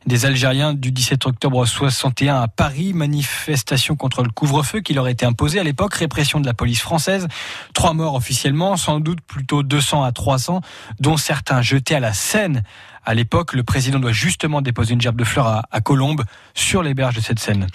des Algériens du 17 octobre 61 à Paris. Manifestation contre le couvre-feu qui leur était imposé à l'époque. Répression de la police française. Trois morts officiellement, sans doute plutôt 200 à 300, dont certains jetés à la Seine. À l'époque, le président doit justement déposer une gerbe de fleurs à, à Colombes sur les berges de cette Seine.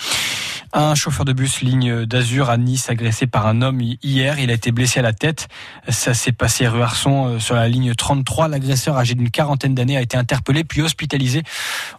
Un chauffeur de bus ligne d'Azur à Nice agressé par un homme hier. Il a été blessé à la tête. Ça s'est passé rue Arson euh, sur la ligne 33. L'agresseur âgé d'une quarantaine d'années a été interpellé puis hospitalisé.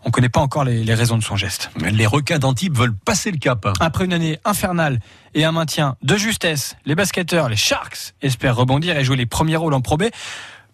On ne connaît pas encore les, les raisons de son geste. Les requins d'Antibes veulent passer le cap. Après une année infernale et un maintien de justesse, les basketteurs, les Sharks, espèrent rebondir et jouer les premiers rôles en Pro B.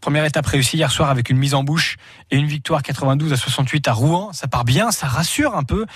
Première étape réussie hier soir avec une mise en bouche et une victoire 92 à 68 à Rouen. Ça part bien, ça rassure un peu.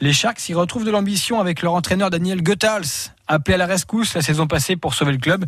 Les Sharks s'y retrouvent de l'ambition avec leur entraîneur Daniel Goethals, appelé à la rescousse la saison passée pour sauver le club.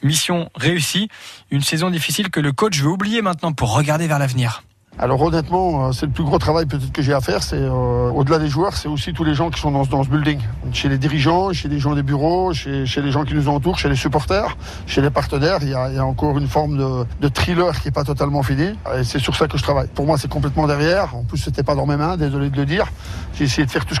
Mission réussie. Une saison difficile que le coach veut oublier maintenant pour regarder vers l'avenir. Alors honnêtement, euh, c'est le plus gros travail peut-être que j'ai à faire. C'est euh, au-delà des joueurs, c'est aussi tous les gens qui sont dans, ce- dans ce building, chez les dirigeants, chez les gens des bureaux, chez, chez les gens qui nous entourent, chez les supporters, chez les partenaires. Il y a, il y a encore une forme de, de thriller qui est pas totalement fini. Et c'est sur ça que je travaille. Pour moi, c'est complètement derrière. En plus, c'était pas dans mes mains. Désolé de le dire. J'ai essayé de faire tout ce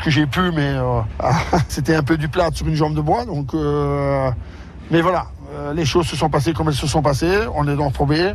que j'ai pu, mais euh, c'était un peu du plat sur une jambe de bois. Donc, euh, mais voilà, euh, les choses se sont passées comme elles se sont passées. On est dans le premier.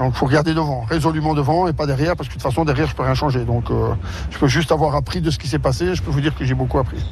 Donc, faut regarder devant, résolument devant et pas derrière, parce que de toute façon, derrière, je peux rien changer. Donc, euh, je peux juste avoir appris de ce qui s'est passé. Je peux vous dire que j'ai beaucoup appris.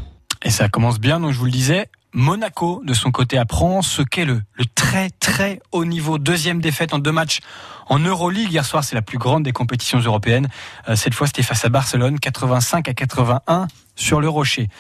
Et ça commence bien, donc je vous le disais. Monaco, de son côté, apprend ce qu'est le, le très très haut niveau. Deuxième défaite en deux matchs en Euroleague. Hier soir, c'est la plus grande des compétitions européennes. Euh, cette fois, c'était face à Barcelone, 85 à 81 sur le Rocher.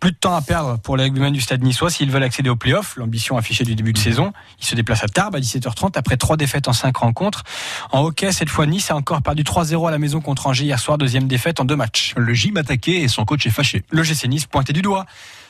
Plus de temps à perdre pour les rugbymen du stade niçois s'ils veulent accéder aux playoffs. L'ambition affichée du début de saison. Ils se déplacent à Tarbes à 17h30 après trois défaites en cinq rencontres. En hockey, cette fois, Nice a encore perdu 3-0 à la maison contre Angers hier soir. Deuxième défaite en deux matchs. Le gym attaqué et son coach est fâché. Le GC Nice pointé du doigt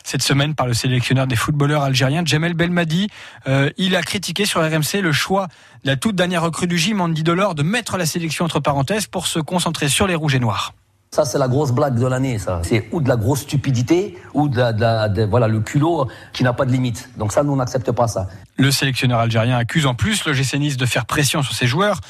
cette semaine par le sélectionneur des footballeurs algériens, Jamel Belmadi. Euh, il a critiqué sur RMC le choix de la toute dernière recrue du gym, Andy Delors, de mettre la sélection entre parenthèses pour se concentrer sur les rouges et noirs. Ça, c'est la grosse blague de l'année, ça. C'est ou de la grosse stupidité, ou de, la, de la- de- voilà, le culot qui n'a pas de limite. Donc ça, nous, on n'accepte pas ça. Le sélectionneur algérien accuse en plus le GC Nice de faire pression sur ses joueurs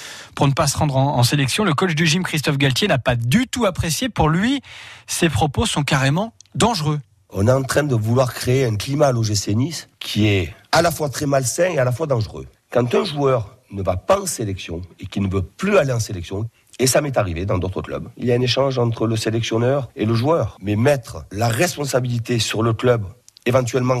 pour ne pas se rendre en, en sélection. Le coach du gym, Christophe Galtier, n'a pas du tout apprécié. Pour lui, ses propos sont carrément dangereux. On est en train de vouloir créer un climat à l'OGC Nice qui est à la fois très malsain et à la fois dangereux. Quand un joueur ne va pas en sélection et qui ne veut plus aller en sélection, et ça m'est arrivé dans d'autres clubs, il y a un échange entre le sélectionneur et le joueur. Mais mettre la responsabilité sur le club, éventuellement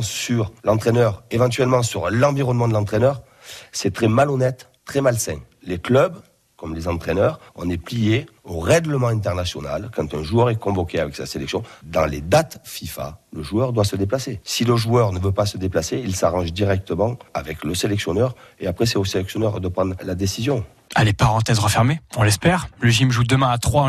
sur l'entraîneur, éventuellement sur l'environnement de l'entraîneur, c'est très malhonnête, très malsain. Les clubs, comme les entraîneurs, on est plié au règlement international. Quand un joueur est convoqué avec sa sélection, dans les dates FIFA, le joueur doit se déplacer. Si le joueur ne veut pas se déplacer, il s'arrange directement avec le sélectionneur et après c'est au sélectionneur de prendre la décision. Allez, parenthèse refermée, on l'espère. Le gym joue demain à 3 en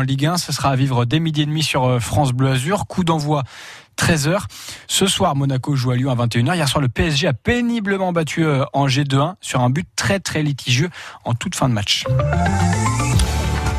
Ligue 1. Ce sera à vivre dès midi et demi sur euh, France Bleu Azur. Coup d'envoi 13h. Ce soir, Monaco joue à Lyon à 21h. Hier soir, le PSG a péniblement battu euh, Angers 2-1 sur un but très très litigieux en toute fin de match.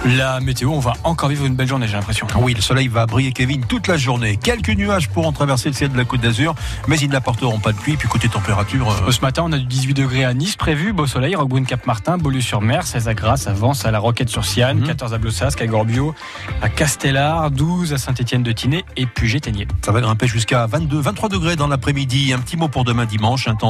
La météo, on va encore vivre une belle journée, j'ai l'impression. Oui, le soleil va briller, Kevin, toute la journée. Quelques nuages pourront traverser le ciel de la Côte d'Azur, mais ils n'apporteront pas de pluie. Puis côté température, euh, Ce matin, on a du 18 degrés à Nice prévu, beau soleil, Roquebrune Cap-Martin, Beaulieu-sur-Mer, 16 à Grasse, à Vence, à La Roquette-sur-Siane, 14 à Blossasque, à Gorbio, à Castellar, 12 à Saint-Étienne-de-Tinée et Puget-Ténier. ça va grimper jusqu'à 22, 23 degrés dans l'après-midi. Un petit mot pour demain dimanche, un temps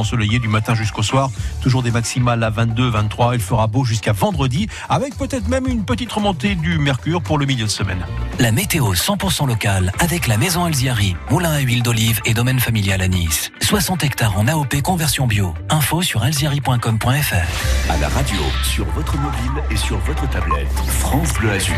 ensoleillé du matin jusqu'au soir. Toujours des maximales à 22, 23. Il fera beau jusqu'à vendredi, avec peut-être même une petite remontée du mercure pour le milieu de semaine. La météo 100% locale avec la maison Alziari, moulin à huile d'olive et domaine familial à Nice. 60 hectares en AOP conversion bio. Info sur alziari.com.fr. À la radio, sur votre mobile et sur votre tablette. France Bleu Azur,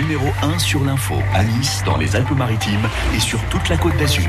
numéro 1 sur l'info, à Nice, dans les Alpes-Maritimes et sur toute la côte d'Azur.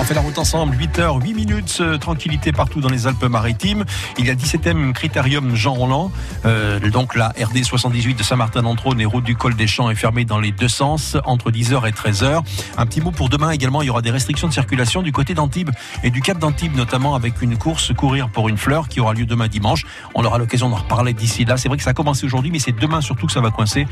On fait la route ensemble, 8h, 8 minutes, euh, tranquillité partout dans les Alpes-Maritimes. Il y a le 17e critérium Jean Roland. Euh, donc la RD 78 de Saint-Martin-d'Entrône et route du col des Champs est fermée dans les deux sens entre 10h et 13h. Un petit mot pour demain également, il y aura des restrictions de circulation du côté d'Antibes et du Cap d'Antibes notamment avec une course courir pour une fleur qui aura lieu demain dimanche. On aura l'occasion d'en reparler d'ici là. C'est vrai que ça a commencé aujourd'hui, mais c'est demain surtout que ça va coincer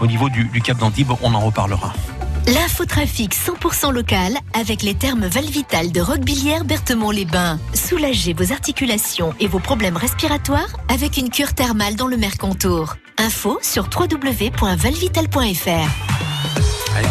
au niveau du, Cap d'Antibes. On en reparlera. L'infotrafic 100% local avec les termes Valvital de Roquebillière Berthemont-les-Bains. Soulagez vos articulations et vos problèmes respiratoires avec une cure thermale dans le Mercontour. Info sur www.valvital.fr.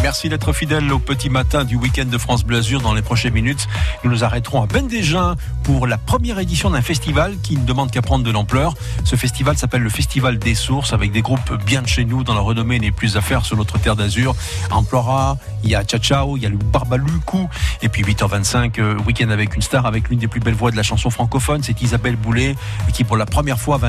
Merci d'être fidèle au petit matin du week-end de France Bleu. Dans les prochaines minutes, nous nous arrêterons à Bendégin pour la première édition d'un festival qui ne demande qu'à prendre de l'ampleur. Ce festival s'appelle le Festival des Sources avec des groupes bien de chez nous dont la renommée n'est plus à faire sur notre terre d'Azur. Amplora, il y a Chachao, il y a le Barbaluku et puis 8h25, euh, week-end avec une star avec l'une des plus belles voix de la chanson francophone, c'est Isabelle Boulet qui pour la première fois va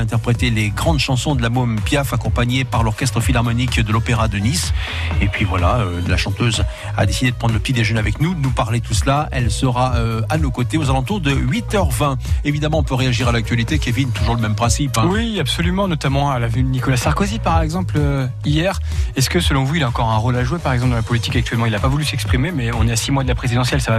interpréter les grandes chansons de la môme Piaf accompagnée par l'orchestre philharmonique de l'Opéra de Nice. Et puis voilà, euh, la chanteuse, a décidé de prendre le petit déjeuner avec nous, de nous parler tout cela. Elle sera euh, à nos côtés aux alentours de 8h20. Évidemment, on peut réagir à l'actualité. Kevin, toujours le même principe. hein. Oui, absolument, notamment à la vue de Nicolas Sarkozy, par exemple, euh, hier. Est-ce que, selon vous, il a encore un rôle à jouer, par exemple, dans la politique actuellement? Il n'a pas voulu s'exprimer, mais on est à six mois de la présidentielle, ça va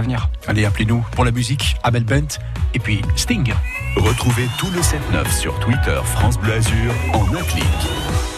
venir. Allez, appelez-nous pour la musique, Abel Bent et puis Sting. Retrouvez tout le 7-9 sur Twitter France Bleu Azur en un clic.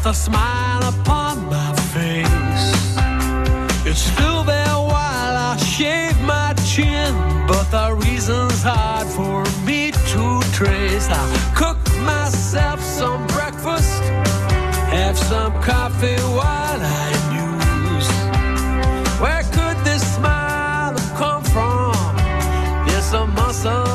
With a smile upon my face. It's still there while I shave my chin, but the reason's hard for me to trace. I cook myself some breakfast, have some coffee while I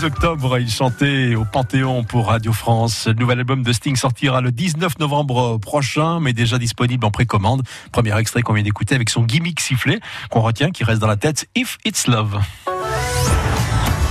10 octobre, il chantait au Panthéon pour Radio France. Le nouvel album de Sting sortira le 19 novembre prochain, mais déjà disponible en précommande. Premier extrait qu'on vient d'écouter avec son gimmick sifflé, qu'on retient, qui reste dans la tête, If It's Love.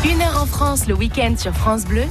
Une heure en France le week-end sur France Bleu,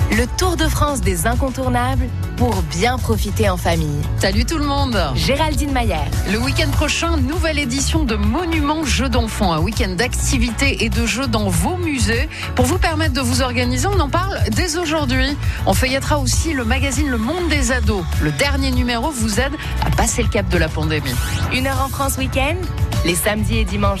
le Tour de France des incontournables pour bien profiter en famille. Salut tout le monde Géraldine Maillère. Le week-end prochain, nouvelle édition de Monument Jeux d'enfants, un week-end d'activités et de jeux dans vos musées. Pour vous permettre de vous organiser, on en parle dès aujourd'hui. On feuillettera aussi le magazine Le Monde des ados. Le dernier numéro vous aide à passer le cap de la pandémie. Une heure en France week-end, les samedis et dimanches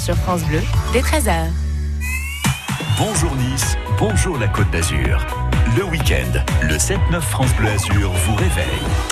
sur France Bleu, dès 13h. Bonjour Nice, bonjour la Côte d'Azur. Le week-end, le 7-9 France Bleu Azur vous réveille.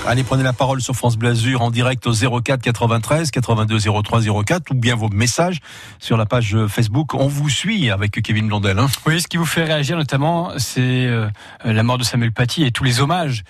Allez, prenez la parole sur France Bleu Azur en direct au 04 93 82 03 04 ou bien vos messages sur la page Facebook. On vous suit avec Kevin Blondel. Hein. Oui, ce qui vous fait réagir notamment, c'est euh, la mort de Samuel Paty et tous les hommages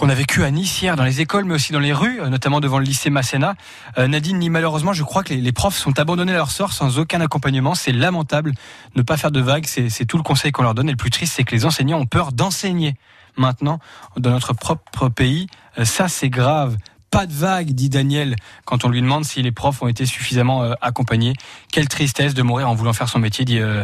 qu'on a vécu à Nice hier dans les écoles, mais aussi dans les rues, notamment devant le lycée Masséna. Euh, Nadine dit malheureusement, je crois que les, les, profs sont abandonnés à leur sort sans aucun accompagnement. C'est lamentable. Ne pas faire de vagues, c'est tout le conseil qu'on leur donne. Et le plus triste, c'est que les enseignants ont peur d'enseigner maintenant dans notre propre pays. Euh, ça, c'est grave. Pas de vague, dit Daniel, quand on lui demande si les profs ont été suffisamment euh, accompagnés. Quelle tristesse de mourir en voulant faire son métier, dit euh,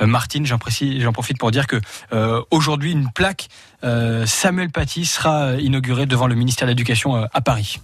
euh, Martine. J'en précise- j'en profite pour dire que euh, aujourd'hui, une plaque euh, Samuel Paty sera inaugurée devant le ministère de l'Éducation euh, à Paris.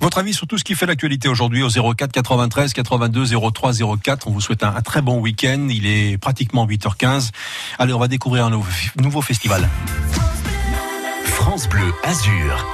Votre avis sur tout ce qui fait l'actualité aujourd'hui au 04 93 82 03 04. On vous souhaite un, un très bon week-end. Il est pratiquement 8h15. Allez, on va découvrir un nouveau, nouveau festival. France Bleu Azur.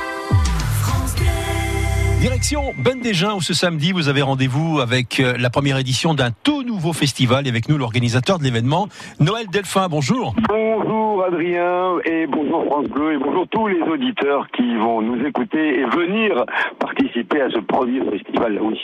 Direction Ben Desjins où ce samedi vous avez rendez-vous avec euh, la première édition d'un tout nouveau festival et avec nous l'organisateur de l'événement Noël Delphin. Bonjour. Bonjour Adrien et bonjour France Bleu et bonjour tous les auditeurs qui vont nous écouter et venir participer à ce premier festival. Oui.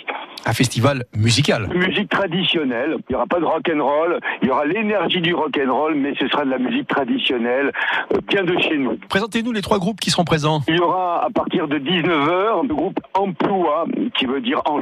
Un festival musical. Musique traditionnelle. Il n'y aura pas de rock and roll. Il y aura l'énergie du rock and roll, mais ce sera de la musique traditionnelle, euh, bien de chez nous. Présentez-nous les trois groupes qui seront présents. Il y aura à partir de 19h le groupe Emploi, qui veut dire en.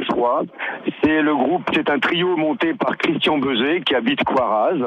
C'est le groupe, c'est un trio monté par Christian Bezet, qui habite Coiraz.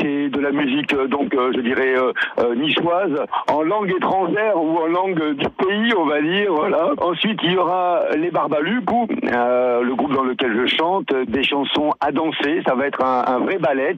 C'est de la musique, euh, donc, euh, je dirais, euh, euh, niçoise, en langue étrangère ou en langue du pays, on va dire, voilà. Ensuite, il y aura les Barbalucou, euh, le groupe dans lequel je chante, des chansons à danser. Ça va être un, vrai ballet,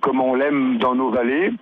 comme on l'aime dans nos vallées.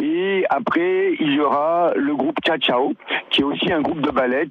Et après, il y aura le groupe Cha Chao, qui est aussi un groupe de ballet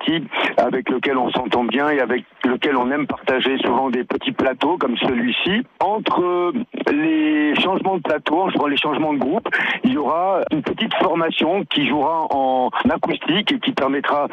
avec lequel on s'entend bien et avec lequel on aime partager souvent des petits plateaux comme celui-ci. Entre euh, les changements de plateau, entre les changements de groupe, il y aura une petite formation qui jouera en acoustique et qui permettra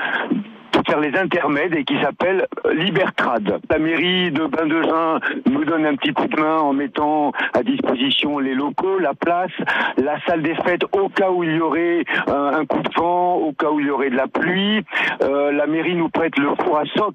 de faire les intermèdes et qui s'appelle Libertrad. La mairie de Bain-de-Jean nous donne un petit coup de main en mettant à disposition les locaux, la place, la salle des fêtes au cas où il y aurait euh, un coup de vent, au cas où il y aurait de la pluie. Euh, la mairie nous prête le four à soc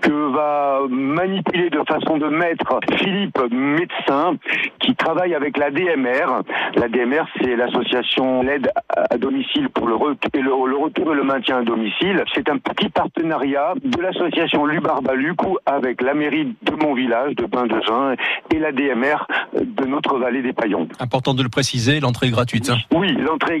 que va manipuler de façon de maître Philippe, médecin, qui travaille avec la DMR. La DMR, c'est l'association l'aide à domicile pour le, re- et le, le retour et le maintien à domicile. C'est un partenariat de l'association Lubarbalucou avec la mairie de mon village, de Bain-de-Jean, et la DMR de notre vallée des Paillons. Important de le préciser, l'entrée est gratuite. hein. Oui, l'entrée est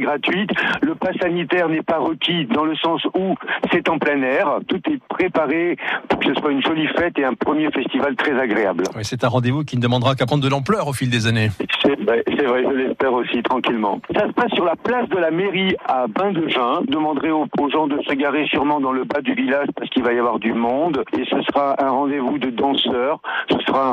gratuite. Le pass sanitaire n'est pas requis dans le sens où c'est en plein air. Tout est préparé pour que ce soit une jolie fête et un premier festival très agréable. C'est un rendez-vous qui ne demandera qu'à prendre de l'ampleur au fil des années. C'est vrai, c'est vrai, je l'espère aussi, tranquillement. Ça se passe sur la place de la mairie à Bain-de-Jean. Demanderez aux gens de se garer sûrement dans le bas du village parce qu'il va y avoir du monde. Et ce sera un rendez-vous de danseurs, ce sera un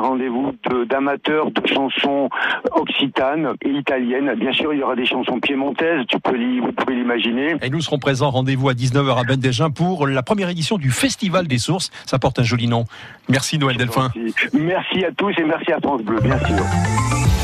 rendez-vous de- d'amateurs de, chansons occitanes et italiennes. Bien sûr, il y aura des chansons piémontaises, tu peux vous pouvez l'imaginer. Et nous serons présents, rendez-vous à 19h à Ben Desjins pour la première édition du Festival des Sources. Ça porte un joli nom. Merci Noël Delphin. Merci à tous et merci à France Bleu, bien sûr.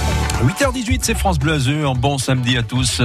8h18, c'est France Bleu Azur. Bon samedi à tous.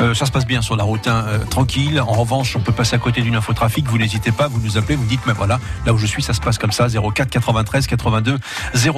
Euh, ça se passe bien sur la route, hein, euh, tranquille. En revanche, on peut passer à côté d'une infotrafic. Vous n'hésitez pas, vous nous appelez, vous dites, mais voilà, là où je suis, ça se passe comme ça. 04 93 82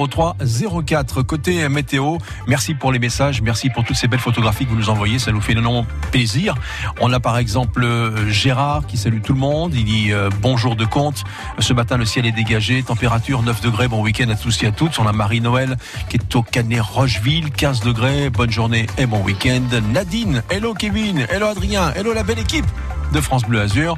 03 04. Côté euh, météo, merci pour les messages, merci pour toutes ces belles photographies que vous nous envoyez. Ça nous fait énormément plaisir. On a par exemple Gérard qui salue tout le monde. Il dit bonjour de compte. Ce matin, le ciel est dégagé. Température 9 degrés. Bon week-end à tous et à toutes. On a Marie-Noël qui est au Canet Rocheville. 15 degrés. Bonne journée et bon week-end. Nadine. Hello Kevin. Hello Adrien. Hello la belle équipe de France Bleu Azur.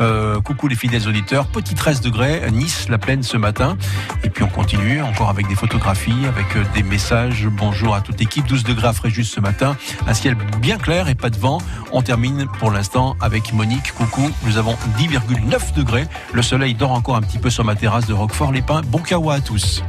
Euh, coucou les fidèles auditeurs. Petit 13 degrés. Nice, la plaine ce matin. Et puis on continue encore avec des photographies, avec euh, des messages. Bonjour à toute l'équipe. 12 degrés à Fréjus ce matin. Un ciel bien clair et pas de vent. On termine pour l'instant avec Monique. Coucou. Nous avons 10,9 degrés. Le soleil dort encore un petit peu sur ma terrasse de Roquefort-les-Pins. Bon kawa à tous.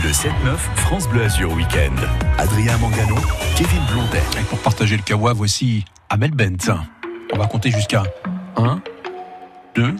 Le 7-9, France Bleu Azur Week-end. Adrien Mangano, Kevin Blondet. Et pour partager le kawa, voici Amel Bent. On va compter jusqu'à 1, 2,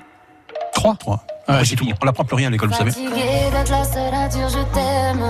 3. 3. c'est tout. On n'apprend plus rien à l'école, vous savez. D'être la seule à dire je t'aime.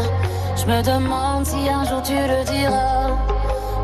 Je me demande si un jour tu le diras.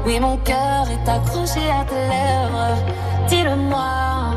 Oui, mon cœur est accroché à tes lèvres. Dis-le-moi.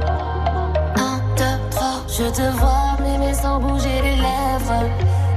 Un, deux, trois. Je te vois m'aimer sans bouger les lèvres.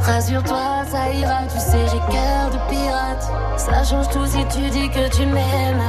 Rassure-toi, ça ira. Tu sais, j'ai cœur de pirate. Ça change tout si tu dis que tu m'aimes.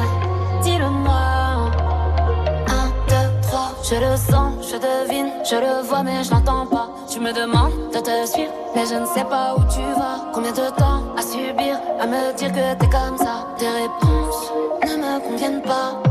Dis-le-moi. Un, deux, trois. Je le sens, je devine, je le vois, mais je n'entends pas. Tu me demandes de te suivre, mais je ne sais pas où tu vas. Combien de temps à subir, à me dire que t'es comme ça? Tes réponses ne me conviennent pas.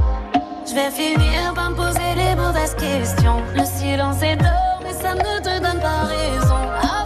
Je vais finir par me poser les mauvaises questions. Le silence est d'or, mais ça ne te donne pas raison. Avant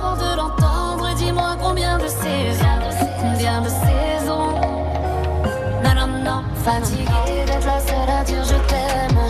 fatiguée d'être la seule à dire je t'aime.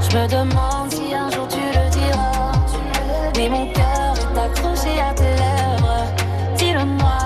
Je me demande si un jour tu le diras. Mais mon cœur est accroché à tes lèvres. Dis-le-moi.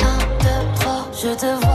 Un, deux, trois, je te vois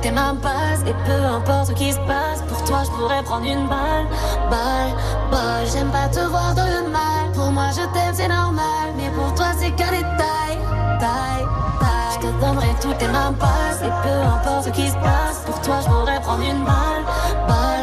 tes mains passes Et peu importe ce qui se passe Pour toi je pourrais prendre une balle Balle, balle. J'aime pas te voir dans le mal. Pour moi je t'aime c'est normal. Mais pour toi c'est qu'un détail Taille, taille. Je te donnerai toutes tes mains passes Et peu importe ce qui se passe Pour toi je pourrais prendre une Balle, balle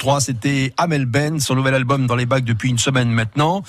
3, c'était Amel Ben, son nouvel album dans les bacs depuis une semaine maintenant.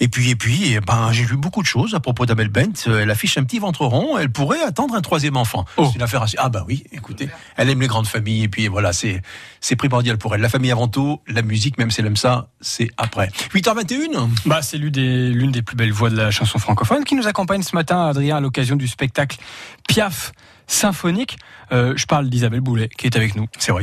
Et puis, et puis, eh ben, j'ai lu beaucoup de choses à propos d'Amel Ben. Elle affiche un petit ventre rond, elle pourrait attendre un troisième enfant. C'est une affaire assez... Ah bah oui, écoutez, elle aime les grandes familles, et puis voilà, c'est, c'est primordial pour elle. La famille avant tout, la musique, même si elle aime ça, c'est après. 8h21 Bah, c'est l'une des, l'une des plus belles voix de la chanson francophone qui nous accompagne ce matin, Adrien, à l'occasion du spectacle Piaf symphonique. Euh, je parle d'Isabelle Boulet qui est avec nous. C'est vrai,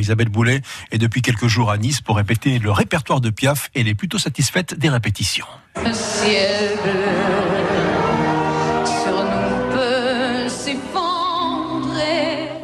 Isabelle Boulet est depuis quelques jours à Nice pour répéter le répertoire de Piaf et elle est plutôt satisfaite des répétitions.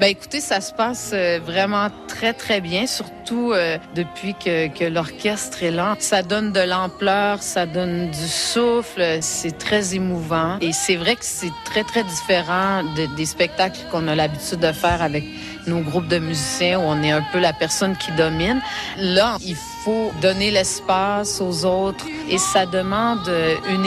Ben écoutez, ça se passe euh, vraiment très très bien, surtout euh, depuis que, que l'orchestre est là. Ça donne de l'ampleur, ça donne du souffle, c'est très émouvant. Et c'est vrai que c'est très très différent de- des spectacles qu'on a l'habitude de faire avec nos groupes de musiciens où on est un peu la personne qui domine. Là, il faut donner l'espace aux autres et ça demande euh, une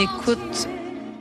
écoute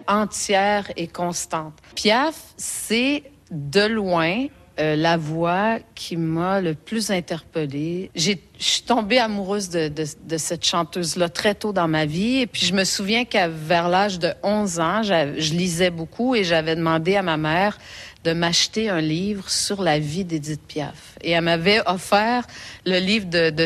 entière et constante. Piaf, c'est de loin euh, la voix qui m'a le plus interpellée. Je suis tombée amoureuse de, de- de cette chanteuse-là très tôt dans ma vie. Et puis, je me souviens qu'à vers l'âge de 11 ans, je lisais beaucoup et j'avais demandé à ma mère de m'acheter un livre sur la vie d'Edith Piaf. Et elle m'avait offert le livre de, de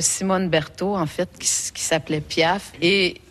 Simone Berthaud, en fait, qui, qui s'appelait Piaf. Et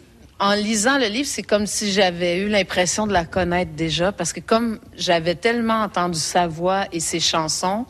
en lisant le livre, c'est comme si j'avais eu l'impression de la connaître déjà, parce que comme j'avais tellement entendu sa voix et ses chansons,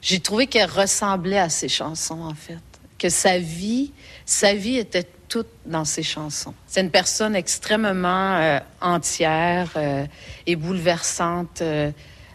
j'ai trouvé qu'elle ressemblait à ses chansons, en fait. Que sa vie, sa vie était toute dans ses chansons. C'est une personne extrêmement euh, entière euh, et bouleversante, euh,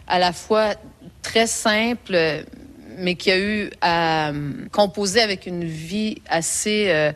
à la fois très simple, mais qui a eu à euh, composer avec une vie assez euh,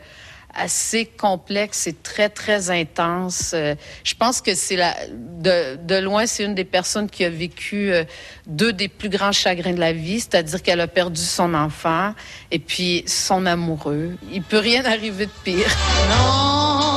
assez complexe et très très intense. Euh, je pense que c'est la de, de loin c'est une des personnes qui a vécu euh, deux des plus grands chagrins de la vie, c'est-à-dire qu'elle a perdu son enfant et puis son amoureux. Il peut rien arriver de pire. Non,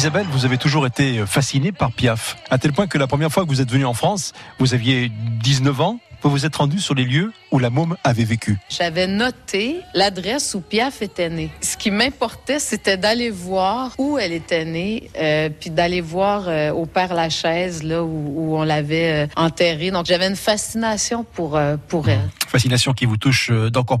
Isabelle, vous avez toujours été fascinée par Piaf, à tel point que la première fois que vous êtes venue en France, vous aviez 19 ans, vous vous êtes rendu sur les lieux où la môme avait vécu. J'avais noté l'adresse où Piaf était née. Ce qui m'importait, c'était d'aller voir où elle était née, euh, puis d'aller voir euh, au Père Lachaise, là où, où on l'avait euh, enterrée. Donc j'avais une fascination pour pour elle. Fascination qui vous touche d'encore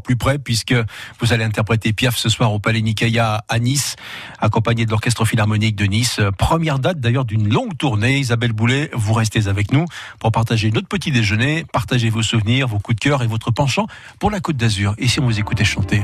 plus près puisque vous allez interpréter Piaf ce soir au Palais Nicaïa à Nice, accompagné de l'Orchestre Philharmonique de Nice. Première date d'ailleurs d'une longue tournée. Isabelle Boulet, vous restez avec nous pour partager notre petit déjeuner, partager vos souvenirs, vos coups de cœur et votre penchant pour la Côte d'Azur. Et si on vous écoutait chanter?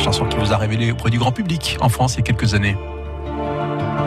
Chanson qui vous a révélé auprès du grand public en France il y a quelques années.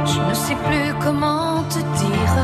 Je ne sais plus comment te dire.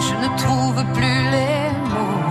Je ne trouve plus les mots.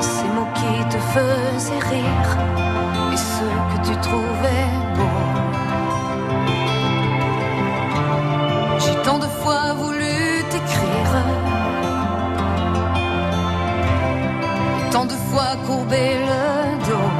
Ces mots qui te faisaient rire et ceux que tu trouvais. Tant de fois voulu t'écrire tant de fois courbé le dos.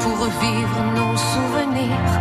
Pour revivre nos souvenirs,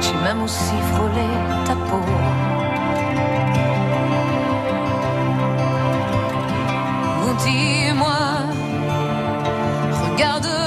j'ai même aussi frôlé ta peau. Dis-moi, regarde-moi,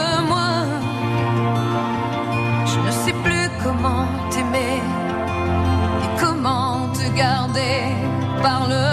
Parle-moi,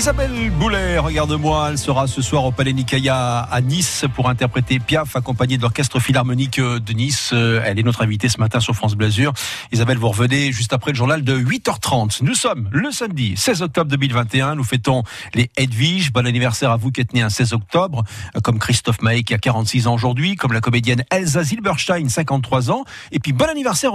Isabelle Boulet, regarde-moi, elle sera ce soir au Palais Nicaïa à Nice pour interpréter Piaf, accompagnée de l'Orchestre Philharmonique de Nice. Euh, Elle est notre invitée ce matin sur France Blasure. Isabelle, vous revenez juste après le journal de 8h30. Nous sommes le samedi 16 octobre 2021. Nous fêtons les Edwige. Bon anniversaire à vous qui êtes né un 16 octobre, euh, comme Christophe Maé qui a 46 ans aujourd'hui, comme la comédienne Elsa Zilberstein, 53 ans. Et puis bon anniversaire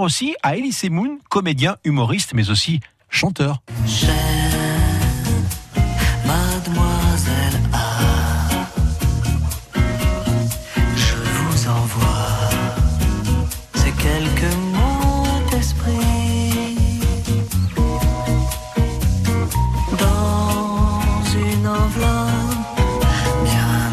aussi à Elise Moon, comédien, humoriste, mais aussi chanteur.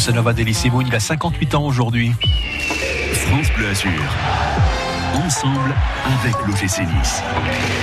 Bossa nova Moon. Il a 58 ans aujourd'hui. France Bleu Azur. Ensemble avec l'OGC Nice.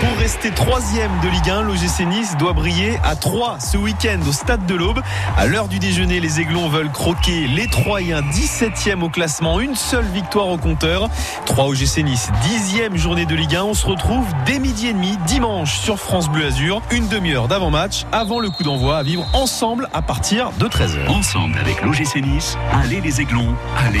Pour rester troisième de Ligue 1, l'OGC Nice doit briller à 3 ce week-end au Stade de l'Aube. À l'heure du déjeuner, les Aiglons veulent croquer les Troyens 17e au classement, une seule victoire au compteur. 3 OGC Nice, 10e journée de Ligue 1. On se retrouve dès midi et demi dimanche sur France Bleu Azur. Une demi-heure d'avant-match avant le coup d'envoi à vivre ensemble à partir de 13h. Ensemble avec l'OGC Nice, allez les Aiglons, allez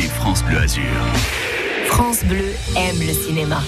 France Bleu Azur. France Bleu aime le cinéma.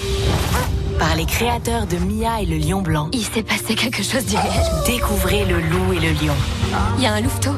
Par les créateurs de Mia et le lion blanc. Il s'est passé quelque chose d'irréel. Découvrez le loup et le lion. Il y a un louveteau,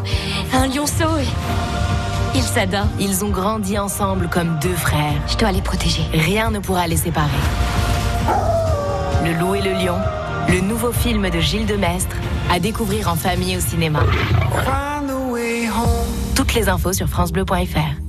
un lionceau et, Ils s'adorent. Ils ont grandi ensemble comme deux frères. Je dois les protéger. Rien ne pourra les séparer. Le loup et le lion, le nouveau film de Gilles Demestre, à découvrir en famille au cinéma. Toutes les infos sur francebleu.fr.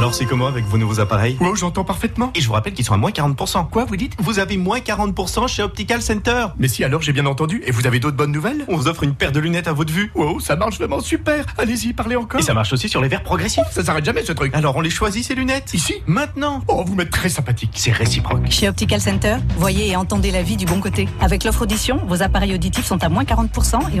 Alors c'est comment avec vos nouveaux appareils Oh, j'entends parfaitement. Et je vous rappelle qu'ils sont à moins 40%. Quoi, vous dites? Vous avez moins 40% chez Optical Center Mais si, alors j'ai bien entendu. Et vous avez d'autres bonnes nouvelles? On vous offre une paire de lunettes à votre vue. Wow, ça marche vraiment super. Allez-y, parlez encore. Et ça marche aussi sur les verres progressifs. Ça s'arrête jamais ce truc. Alors on les choisit ces lunettes? Ici? Maintenant Oh, vous m'êtes très sympathique. C'est réciproque. Chez Optical Center, voyez et entendez la vie du bon côté. Avec l'offre audition, vos appareils auditifs sont à moins 40% et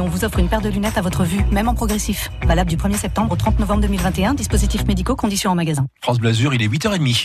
on vous offre une paire de lunettes à votre vue, même en progressif. Valable du 1er septembre au 30 novembre 2021, dispositifs médicaux, conditions en magasin. France Blasure, il est 8h30.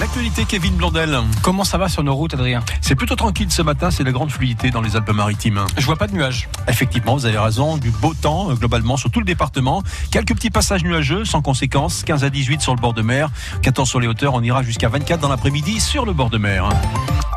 L'actualité, Kevin Blondel. Comment ça va sur nos routes, Adrien? C'est plutôt tranquille ce matin, c'est la grande fluidité dans les Alpes-Maritimes. Je vois pas de nuages. Effectivement, vous avez raison, du beau temps euh, globalement sur tout le département. Quelques petits passages nuageux sans conséquence, 15 à 18 sur le bord de mer, 14 sur les hauteurs, on ira jusqu'à 24 dans l'après-midi sur le bord de mer.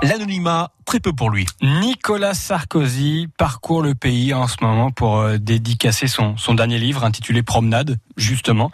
L'anonymat, très peu pour lui. Nicolas Sarkozy parcourt le pays en ce moment pour euh, dédicacer son, son dernier livre intitulé Promenade, justement.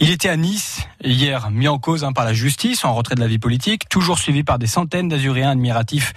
Il était à Nice hier, mis en cause hein, par la justice, en retrait de la vie politique, toujours suivi par des centaines d'Azuréens admiratifs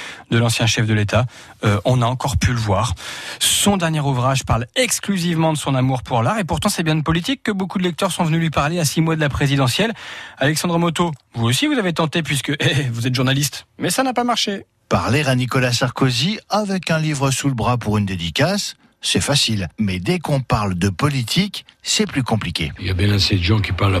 de l'ancien chef de l'État. Euh, on a encore pu le voir. Son dernier ouvrage parle exclusivement de son amour pour l'art et pourtant c'est bien de politique que beaucoup de lecteurs sont venus lui parler à six mois de la présidentielle. Alexandre Moto, vous aussi vous avez tenté puisque eh, vous êtes journaliste, mais ça n'a pas marché. Parler à Nicolas Sarkozy avec un livre sous le bras pour une dédicace, c'est facile. Mais dès qu'on parle de politique, c'est plus compliqué. Il y a bien assez de gens qui parlent à la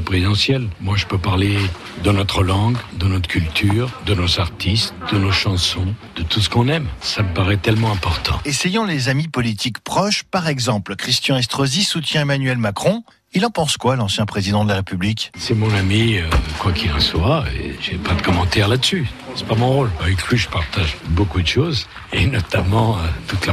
présidentielle. Moi, je peux parler de notre langue, de notre culture, de nos artistes, de nos chansons, de tout ce qu'on aime. Ça me paraît tellement important. Essayons les amis politiques proches. Par exemple, Christian Estrosi soutient Emmanuel Macron. Il en pense quoi, l'ancien président de la République? C'est mon ami, euh, quoi qu'il en soit, et j'ai pas de commentaire là-dessus. C'est pas mon rôle. Avec lui, je partage beaucoup de choses, et notamment euh, toute la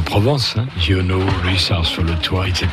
Provence. Hein. Giono, Luissard sur le toit, etc.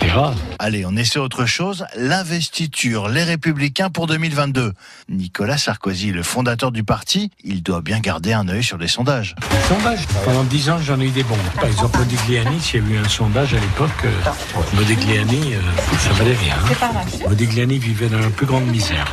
Allez, on essaie autre chose. L'investiture, les Républicains pour 2022. Nicolas Sarkozy, le fondateur du parti, il doit bien garder un œil sur les sondages. Sondage. Pendant dix ans, j'en ai eu des bons. Par exemple, Modigliani, s'il y a eu un sondage à l'époque, euh, Modigliani, euh, ça valait rien. hein. Modigliani vivait dans la plus grande misère.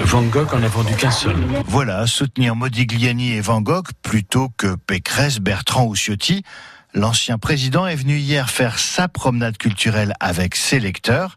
Van Gogh en a vendu qu'un seul. Voilà, soutenir Modigliani et Van Gogh plutôt que Pécresse, Bertrand ou Ciotti. L'ancien président est venu hier faire sa promenade culturelle avec ses lecteurs.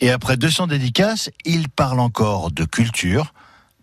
Et après 200 dédicaces, il parle encore de culture,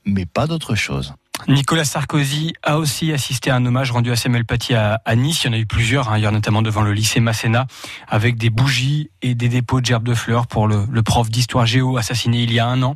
mais pas d'autre chose. Nicolas Sarkozy a aussi assisté à un hommage rendu à Samuel Paty à, Nice. Il y en a eu plusieurs, hein, notamment devant le lycée Masséna, avec des bougies et des dépôts de gerbes de fleurs pour le, le prof d'histoire géo assassiné il y a un an.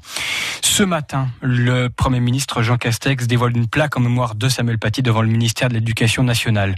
Ce matin, le Premier ministre Jean Castex dévoile une plaque en mémoire de Samuel Paty devant le ministère de l'Éducation nationale.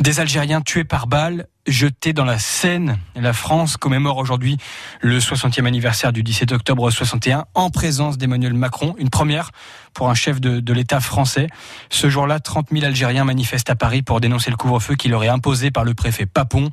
Des Algériens tués par balles jetés dans la Seine. La France commémore aujourd'hui le 60e anniversaire du 17 octobre 61 en présence d'Emmanuel Macron, une première pour un chef de, l'État français. Ce jour-là, 30 000 Algériens manifestent à Paris pour dénoncer le couvre-feu qui leur est imposé par le préfet Papon.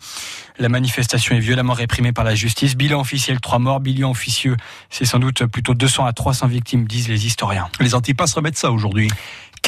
La manifestation est violemment réprimée par la justice. Bilan officiel, trois morts. Bilan officieux, c'est sans doute plutôt 200 à 300 victimes, disent les historiens. Les antipasses remettent ça aujourd'hui.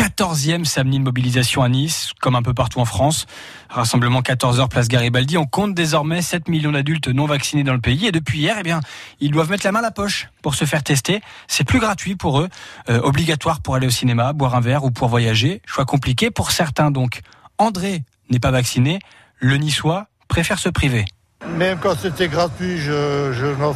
14e samedi de mobilisation à Nice, comme un peu partout en France. Rassemblement 14h place Garibaldi. On compte désormais 7 millions d'adultes non vaccinés dans le pays. Et depuis hier, eh bien, ils doivent mettre la main à la poche pour se faire tester. C'est plus gratuit pour eux, euh, obligatoire pour aller au cinéma, boire un verre ou pour voyager. Choix compliqué pour certains donc. André n'est pas vacciné. Le niçois préfère se priver. Même quand c'était gratuit, je, je n'en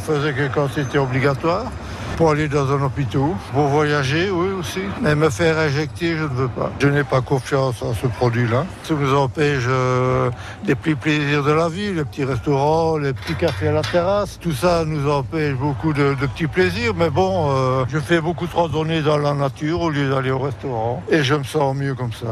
faisais que quand c'était obligatoire. Pour aller dans un hôpital, pour voyager, oui aussi. Mais me faire injecter, je ne veux pas. Je n'ai pas confiance en ce produit-là. Ça nous empêche euh, des petits plaisirs de la vie, les petits restaurants, les petits cafés à la terrasse. Tout ça nous empêche beaucoup de, petits plaisirs. Mais bon, euh, je fais beaucoup de randonnées dans la nature au lieu d'aller au restaurant. Et je me sens mieux comme ça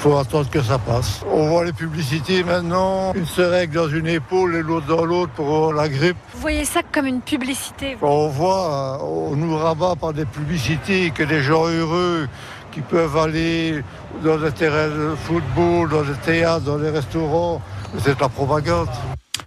faut attendre que ça passe. On voit les publicités maintenant, une se règle dans une épaule et l'autre dans l'autre pour la grippe. Vous voyez ça comme une publicité On voit, on nous rabat par des publicités que les gens heureux qui peuvent aller dans des terrains de football, dans des théâtres, dans des restaurants, c'est la propagande.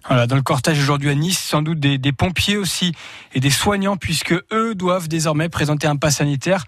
Voilà, dans le cortège aujourd'hui à Nice, sans doute des, des pompiers aussi et des soignants, puisque eux doivent désormais présenter un pass sanitaire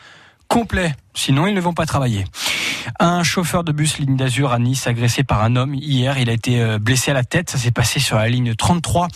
complet. Sinon, ils ne vont pas travailler. Un chauffeur de bus ligne d'Azur à Nice agressé par un homme hier. Il a été euh, blessé à la tête. Ça s'est passé sur la ligne 33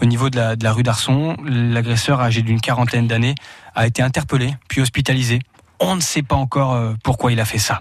au niveau de la, rue d'Arson. L'agresseur âgé d'une quarantaine d'années a été interpellé puis hospitalisé. On ne sait pas encore euh, pourquoi il a fait ça.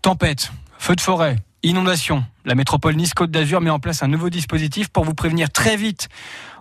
Tempête, feu de forêt, inondation. La métropole Nice-Côte d'Azur met en place un nouveau dispositif pour vous prévenir très vite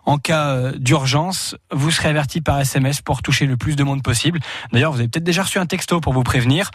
en cas euh, d'urgence. Vous serez averti par SMS pour toucher le plus de monde possible. D'ailleurs, vous avez peut-être déjà reçu un texto pour vous prévenir.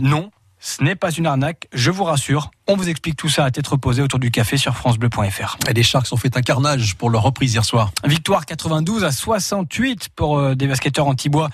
Non, ce n'est pas une arnaque, je vous rassure. On vous explique tout ça à tête reposée autour du café sur francebleu.fr. Et les Sharks ont fait un carnage pour leur reprise hier soir. Victoire 92 à 68 pour euh, des basketteurs anti-bois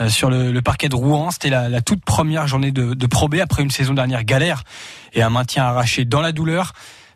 euh, sur le, le parquet de Rouen. C'était la, la toute première journée de, de Pro B après une saison dernière galère et un maintien arraché dans la douleur.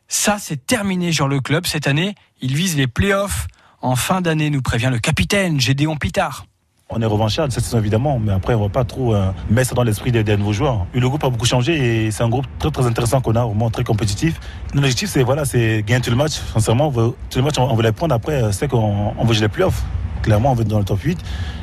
Ça, c'est terminé sur le club. Cette année, il vise les playoffs en fin d'année, nous prévient le capitaine Gédéon Pitard. On est revanchards cette saison évidemment, mais après on va pas trop euh, mettre ça dans l'esprit des, nouveaux joueurs. Le groupe a beaucoup changé et c'est un groupe très très intéressant qu'on a, vraiment très compétitif. Notre objectif c'est voilà, c'est gagner tout le match. Sincèrement, on veut, tout le match on, veut les prendre. Après, euh, c'est qu'on on veut jouer les playoffs. Clairement, on veut être dans le top 8.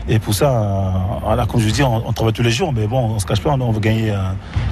Et pour ça, euh, comme je vous dis, on, travaille tous les jours, mais bon, on se cache pas, on, on veut gagner euh,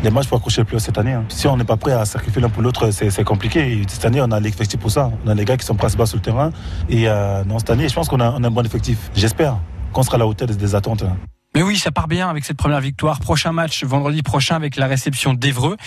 les matchs pour accrocher le playoff cette année. hein. Si on n'est pas prêt à sacrifier l'un pour l'autre, c'est compliqué. Et cette année, on a l'effectif pour ça. On a les gars qui sont prêts à se battre sur le terrain. Et euh, cette année, je pense qu'on a, on a un bon effectif. J'espère qu'on sera à la hauteur des, attentes. hein. Mais oui, ça part bien avec cette première victoire. Prochain match vendredi prochain avec la réception d'Evreux.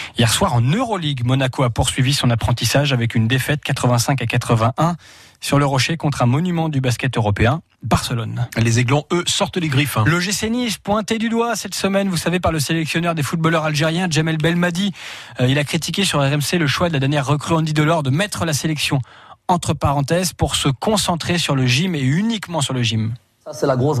Hier soir en Euroleague, Monaco a poursuivi son apprentissage avec une défaite 85 à 81 sur le rocher contre un monument du basket européen, Barcelone. Les Aiglons, eux, sortent les griffes. hein. Le GC Nice pointé du doigt cette semaine, vous savez, par le sélectionneur des footballeurs algériens, Jamel Belmadi. Euh, il a critiqué sur RMC le choix de la dernière recrue Andy Delors de mettre la sélection entre parenthèses pour se concentrer sur le gym et uniquement sur le gym. Ça, c'est la grosse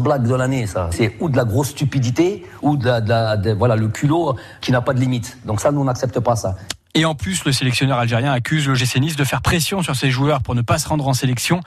blague de l'année, ça. C'est ou de la grosse stupidité, ou de, la- de la- de- voilà, le culot qui n'a pas de limite. Donc ça, nous, on n'accepte pas ça. Et en plus, le sélectionneur algérien accuse le GC Nice de faire pression sur ses joueurs pour ne pas se rendre en sélection.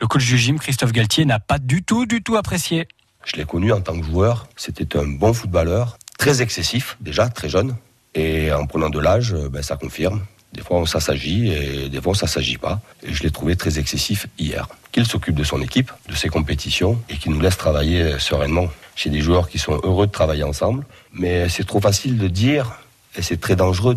Le coach du gym, Christophe Galtier, n'a pas du tout, du tout apprécié. Je l'ai connu en tant que joueur. C'était un bon footballeur, très excessif, déjà, très jeune. Et en prenant de l'âge, ben, ça confirme. Des fois, ça s'agit et des fois, ça s'agit pas. Et je l'ai trouvé très excessif hier. Qu'il s'occupe de son équipe, de ses compétitions et qu'il nous laisse travailler sereinement. Chez des joueurs qui sont heureux de travailler ensemble. Mais c'est trop facile de dire, et c'est très dangereux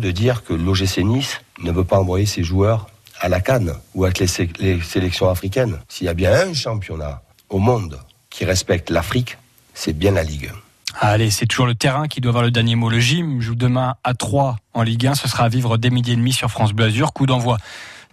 de dire que l'OGC Nice ne veut pas envoyer ses joueurs à la Cannes ou avec les sélections africaines. S'il y a bien un championnat au monde qui respecte l'Afrique, c'est bien la Ligue. Allez, c'est toujours le terrain qui doit avoir le dernier mot. Le gym joue demain à 3 en Ligue 1. Ce sera à vivre dès midi et demi sur France Bleu Azur. Coup d'envoi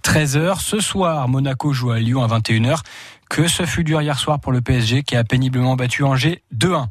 13h. Ce soir, Monaco joue à Lyon à 21h. Que ce fut dur hier soir pour le PSG qui a péniblement battu Angers 2-1.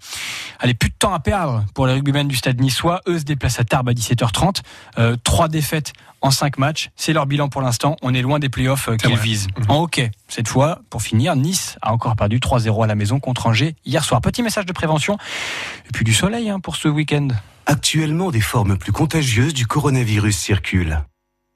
Allez, plus de temps à perdre pour les rugbymen du stade niçois. Eux se déplacent à Tarbes à 17h30. Euh, trois défaites en cinq matchs. C'est leur bilan pour l'instant. On est loin des playoffs euh, qu'ils visent. En hockey, cette fois, pour finir, Nice a encore perdu 3-0 à la maison contre Angers hier soir. Petit message de prévention. Et puis du soleil hein, pour ce week-end. Actuellement, des formes plus contagieuses du coronavirus circulent.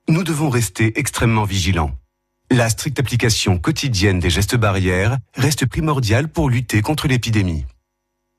Nous devons rester extrêmement vigilants. La stricte application quotidienne des gestes barrières reste primordiale pour lutter contre l'épidémie.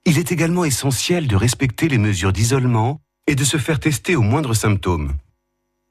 Il est également essentiel de respecter les mesures d'isolement et de se faire tester aux moindres symptômes.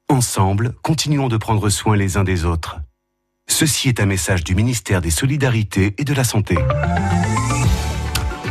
Ensemble, continuons de prendre soin les uns des autres. Ceci est un message du ministère des Solidarités et de la Santé.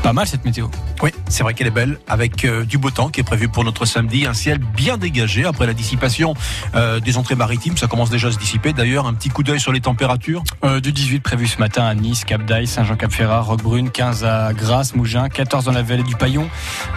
Pas mal cette météo. Oui, c'est vrai qu'elle est belle, avec euh, du beau temps qui est prévu pour notre samedi, un ciel bien dégagé après la dissipation euh, des entrées maritimes. Ça commence déjà à se dissiper. D'ailleurs, un petit coup d'œil sur les températures. Euh, du 18 prévu ce matin à Nice, Cap d'Aille, Saint-Jean-Cap-Ferrat, Roquebrune, 15 à Grasse, Mougins, 14 dans la vallée du Paillon,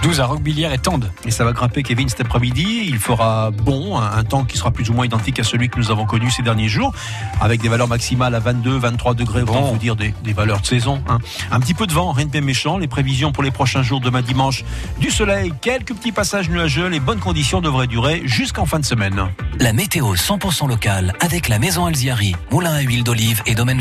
12 à Roquebillière et Tende. Et ça va grimper, Kevin, cet après-midi. Il fera bon, un, un temps qui sera plus ou moins identique à celui que nous avons connu ces derniers jours, avec des valeurs maximales à 22, 23 degrés, autant vous dire des, des valeurs de saison. hein. Un petit peu de vent, rien de bien méchant. Les prévisions pour les prochains jours, demain dimanche, du soleil, quelques petits passages nuageux. Les bonnes conditions devraient durer jusqu'en fin de semaine. La météo 100% locale avec la maison Alziari, moulin à huile d'olive et domaine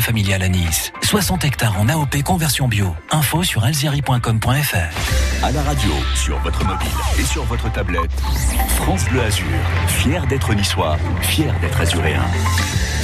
familial à Nice. 60 hectares en AOP conversion bio. Info sur alziari.com.fr. À la radio, sur votre mobile et sur votre tablette, France Bleu Azur, fier d'être niçois, fier d'être azuréen.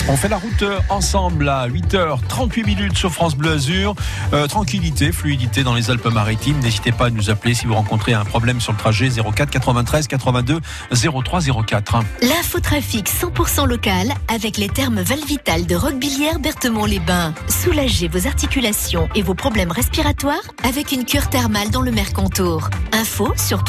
On fait la route euh, ensemble à 8h38 minutes sur France Bleu Azur. Euh, tranquillité, fluidité dans les Alpes-Maritimes. N'hésitez pas à nous appeler si vous rencontrez un problème sur le trajet 04 93 82 03 04. L'infotrafic 100% local avec les termes Valvital de Roquebillière Berthemont-les-Bains. Soulagez vos articulations et vos problèmes respiratoires avec une cure thermale dans le Mercontour. Info sur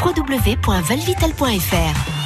www.valvital.fr.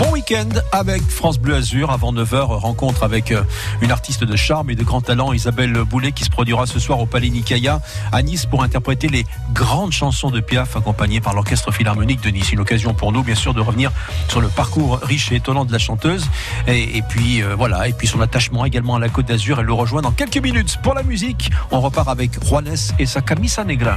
Bon week-end avec France Bleu Azur. Avant 9h, rencontre avec euh, une artiste de charme et de grand talent, Isabelle Boulet, qui se produira ce soir au Palais Nicaïa à Nice pour interpréter les grandes chansons de Piaf accompagnées par l'Orchestre Philharmonique de Nice. Une occasion pour nous, bien sûr, de revenir sur le parcours riche et étonnant de la chanteuse. Et, et puis, euh, voilà. Et puis son attachement également à la Côte d'Azur. Elle le rejoint dans quelques minutes. Pour la musique, on repart avec Juanes et sa camisa negra.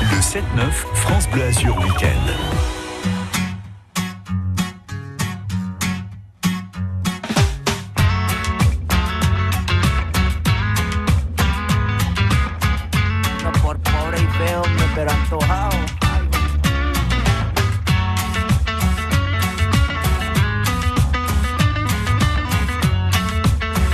Le 7-9, France Bleu Azur Week-end.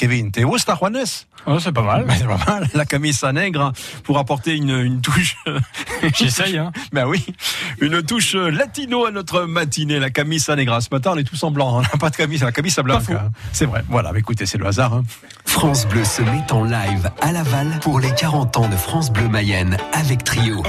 Kevin, ¿te gusta Juanes Oh, c'est pas mal. C'est pas mal. La camisa nègre pour apporter une, une touche. J'essaye, hein. Ben oui, une touche latino à notre matinée. La camisa negra. Ce matin, on est tous en blanc. On n'a pas de camisa, la camisa blanche. hein. C'est vrai. Voilà. Mais écoutez, c'est le hasard. hein. France Bleu se met en live à Laval pour les 40 ans de France Bleu Mayenne avec Trio.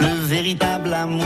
Le véritable amour,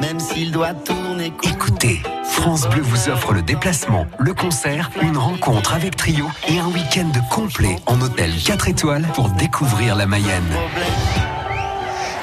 même s'il doit tourner court. Écoutez, France Bleu vous offre le déplacement, le concert, une rencontre avec Trio et un week-end complet en hôtel 4 étoiles pour découvrir la Mayenne.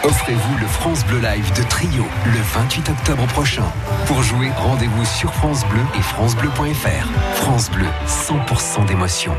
Offrez-vous le France Bleu Live de Trio le 28 octobre prochain. Pour jouer, rendez-vous sur France Bleu et francebleu.fr. France Bleu, 100% d'émotion.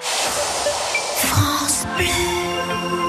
France Bleu.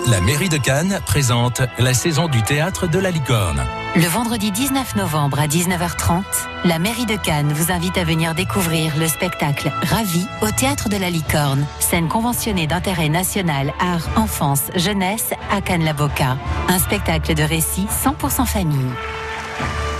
La mairie de Cannes présente la saison du théâtre de la licorne. Le vendredi 19 novembre à 19h30, la mairie de Cannes vous invite à venir découvrir le spectacle Ravi au théâtre de la Licorne, scène conventionnée d'intérêt national art, enfance, jeunesse à Cannes-la-Boca. Un spectacle de récit 100% famille.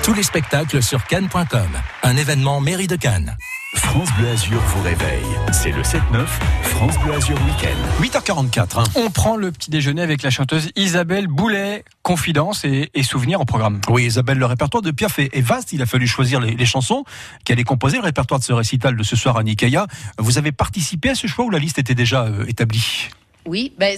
Tous les spectacles sur cannes.com. Un événement mairie de Cannes. France Bleu Azur vous réveille. C'est le 7-9, France Bleu Azur Week-end. 8h44. hein. On prend le petit déjeuner avec la chanteuse Isabelle Boulet, confidence et, et souvenirs au programme. Oui, Isabelle, le répertoire de Piaf est, est vaste. Il a fallu choisir les, les chansons qu'elle ait composées. Le répertoire de ce récital de ce soir à Nikaya. Vous avez participé à ce choix ou la liste était déjà euh, établie? Oui, ben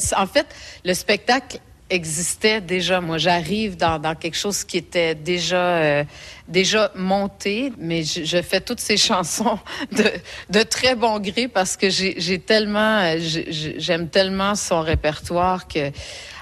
en fait, le spectacle existait déjà. Moi, j'arrive dans, dans quelque chose qui était déjà euh, déjà monté, mais je, je fais toutes ces chansons de, de très bon gré parce que j'ai tellement, euh, j'ai- j'ai- j'aime tellement son répertoire que,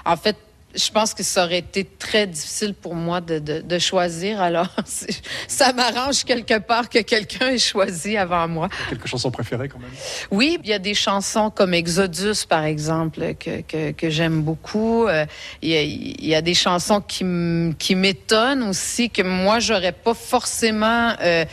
en fait. Je pense que ça aurait été très difficile pour moi de, de, de choisir. Alors, ça m'arrange quelque part que quelqu'un ait choisi avant moi. Quelques chansons préférées quand même Oui, il y a des chansons comme Exodus, par exemple, que, que, que j'aime beaucoup. Euh, Il y, a, il y a des chansons qui, m'étonnent aussi, que moi, j'aurais pas forcément euh,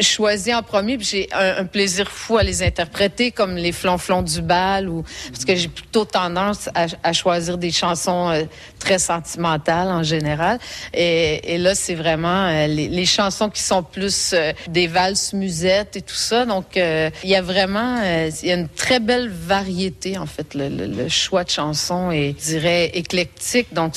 choisi en premier. J'ai un, un plaisir fou à les interpréter, comme les flonflons du bal, ou, parce que j'ai plutôt tendance à, à choisir des chansons euh, très sentimentales en général. Et, là, c'est vraiment euh, les, chansons qui sont plus euh, des valses musettes et tout ça. Donc, euh, il y a vraiment il y a une très belle variété, en fait. Le, choix de chansons est, je dirais, éclectique. Donc,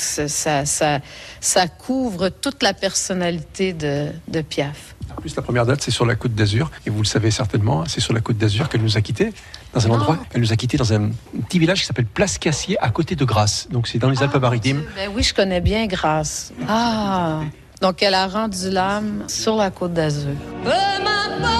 ça, ça couvre toute la personnalité de, de Piaf. En plus, la première date, c'est sur la côte d'Azur. Et vous le savez certainement, c'est sur la côte d'Azur qu'elle nous a quittés. Dans un endroit, elle nous a quittés dans un petit village qui s'appelle Place Cassier, à côté de Grasse. Donc, c'est dans les Alpes-Maritimes. Ben oui, je connais bien Grâce. Ah! Donc, elle a rendu l'âme sur la côte d'Azur. Peu m'importe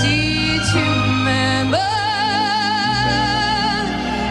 si tu m'aimes,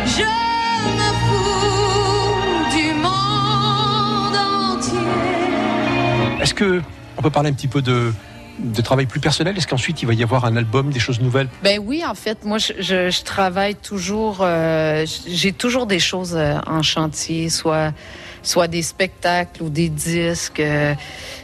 je me fous du monde entier. Est-ce que on peut parler un petit peu de, de travail plus personnel? Est-ce qu'ensuite, il va y avoir un album, des choses nouvelles? Ben oui, en fait, moi, je, travaille toujours. euh, j'ai toujours des choses euh, en chantier, soit soit des spectacles ou des disques. euh,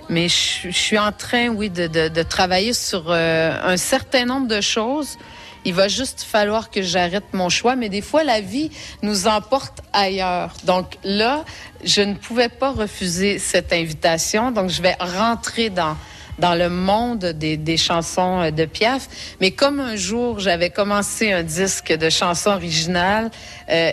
mais je, suis en train, oui, de, travailler sur un certain nombre de choses. Il va juste falloir que j'arrête mon choix, mais des fois, la vie nous emporte ailleurs. Donc là, je ne pouvais pas refuser cette invitation, donc je vais rentrer dans dans le monde des, des chansons euh, de Piaf. Mais comme un jour, j'avais commencé un disque de chansons originales euh,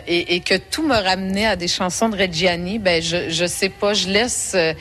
et, et que tout me ramenait à des chansons de Reggiani, ben je, je sais pas, je laisse... euh,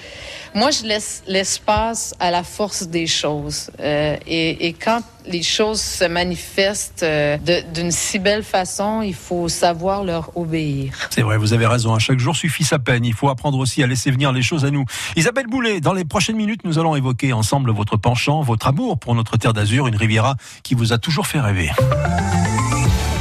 moi, je laisse l'espace à la force des choses. Euh, et, quand les choses se manifestent euh, d'une si belle façon, il faut savoir leur obéir. C'est vrai, vous avez raison. À chaque jour suffit sa peine. Il faut apprendre aussi à laisser venir les choses à nous. Isabelle Boulet, dans les prochaines minutes, nous allons évoquer ensemble votre penchant, votre amour pour notre terre d'Azur, une Riviera qui vous a toujours fait rêver.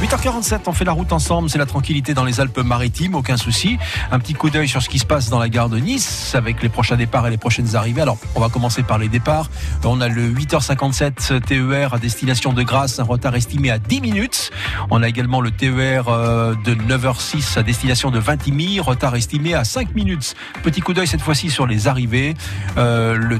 8h47, on fait la route ensemble, c'est la tranquillité dans les Alpes-Maritimes, aucun souci. Un petit coup d'œil sur ce qui se passe dans la gare de Nice avec les prochains départs et les prochaines arrivées. Alors, on va commencer par les départs. On a le 8h57 TER à destination de Grasse, un retard estimé à 10 minutes. On a également le TER euh, de 9h06 à destination de Vintimille, retard estimé à 5 minutes. Petit coup d'œil cette fois-ci sur les arrivées. Euh, le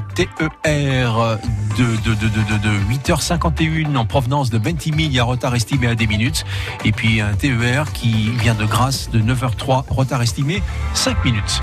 TER de, de, de, de, de, de 8h51 en provenance de Ventimille, il y a retard estimé à 10 minutes. Et puis un TER qui vient de Grasse de 9h03, retard estimé 5 minutes.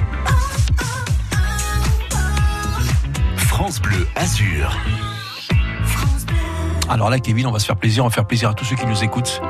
France Bleu Azur. Alors là, Kevin, on va se faire plaisir, on va faire plaisir à tous ceux qui nous écoutent.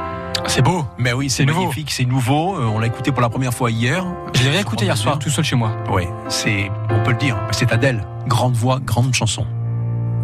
C'est beau. Mais oui, c'est nouveau. magnifique, c'est nouveau. Euh, on l'a écouté pour la première fois hier. Je l'avais écouté hier soir tout seul chez moi. Oui, c'est, on peut le dire, c'est Adèle. Grande voix, grande chanson.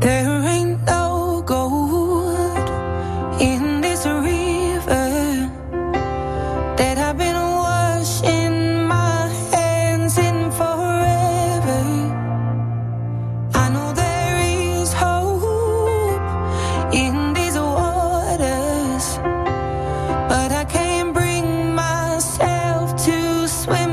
There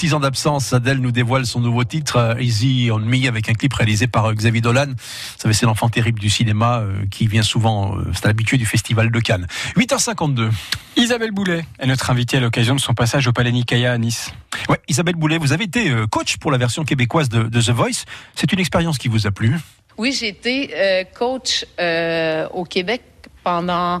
six ans d'absence, Adèle nous dévoile son nouveau titre, euh, Easy on Me, avec un clip réalisé par euh, Xavier Dolan. Vous savez, c'est l'enfant terrible du cinéma euh, qui vient souvent, euh, c'est l'habitué du festival de Cannes. 8h52. Isabelle Boulet est notre invitée à l'occasion de son passage au Palais Nicaïa à Nice. Ouais, Isabelle Boulet, vous avez été euh, coach pour la version québécoise de, de The Voice. C'est une expérience qui vous a plu Oui, j'ai été euh, coach euh, au Québec pendant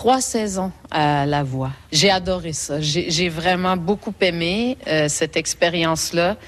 trois saisons à La Voix. J'ai adoré ça. J'ai vraiment beaucoup aimé euh, cette expérience-là.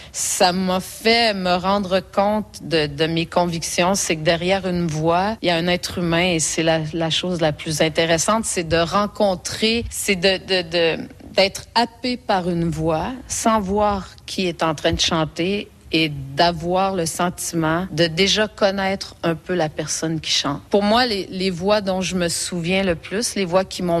Ça m'a fait me rendre compte de, mes convictions. C'est que derrière une voix, il y a un être humain et c'est la, chose la plus intéressante, c'est de rencontrer, c'est d'être happé par une voix sans voir qui est en train de chanter et d'avoir le sentiment de déjà connaître un peu la personne qui chante. Pour moi, les, les voix dont je me souviens le plus, les voix qui m'ont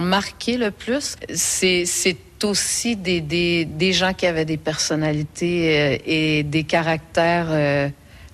marqué le plus, c'est, aussi des, des, des gens qui avaient des personnalités euh, et des caractères euh,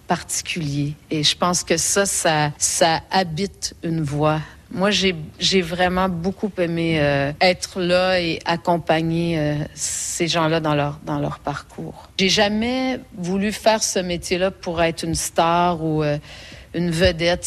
particuliers. Et je pense que ça, ça, ça habite une voix. Moi, j'ai vraiment beaucoup aimé euh, être là et accompagner euh, ces gens-là dans leur, parcours. J'ai jamais voulu faire ce métier-là pour être une star ou euh, une vedette.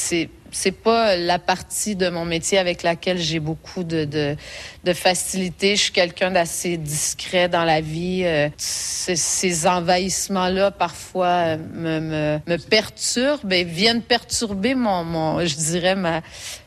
C'est pas la partie de mon métier avec laquelle j'ai beaucoup de, de, de facilité. Je suis quelqu'un d'assez discret dans la vie. Euh, ces, envahissements-là, parfois, euh, me, me, me perturbent et viennent perturber mon, mon je dirais, ma,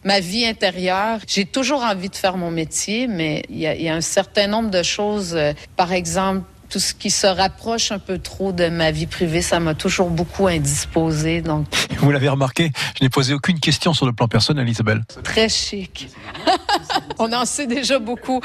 ma vie intérieure. J'ai toujours envie de faire mon métier, mais il y a, y a un certain nombre de choses. euh, par exemple, tout ce qui se rapproche un peu trop de ma vie privée, ça m'a toujours beaucoup indisposée. Donc, Vous l'avez remarqué, je n'ai posé aucune question sur le plan personnel, Isabelle. très chic. On en sait déjà beaucoup.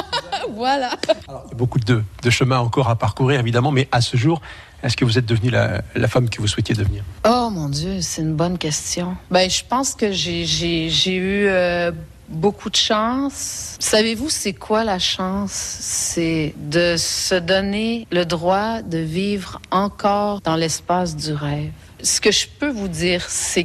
voilà. Il y a beaucoup de, de chemin encore à parcourir, évidemment, mais à ce jour, est-ce que vous êtes devenue la, la femme que vous souhaitiez devenir? Oh mon Dieu, c'est une bonne question. Ben, je pense que j'ai eu euh, beaucoup de chance. Savez-vous, c'est quoi la chance? C'est de se donner le droit de vivre encore dans l'espace du rêve. Ce que je peux vous dire, c'est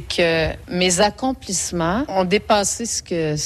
que mes accomplissements ont dépassé ce que,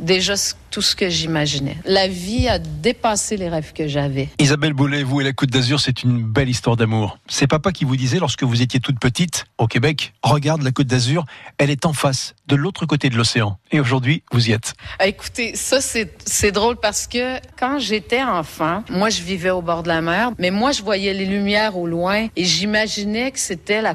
déjà tout ce que j'imaginais. La vie a dépassé les rêves que j'avais. Isabelle Boulet, vous et la Côte d'Azur, c'est une belle histoire d'amour. C'est papa qui vous disait, lorsque vous étiez toute petite, au Québec, regarde la Côte d'Azur, elle est en face, de l'autre côté de l'océan. Et aujourd'hui, vous y êtes. Ah, Écoutez, ça, c'est c'est drôle parce que quand j'étais enfant, moi, je vivais au bord de la mer, mais moi, je voyais les lumières au loin et j'imaginais que c'était la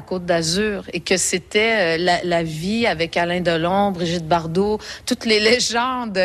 Côte d'Azur et que c'était euh, la, la vie avec Alain Delon, Brigitte Bardot, toutes les légendes.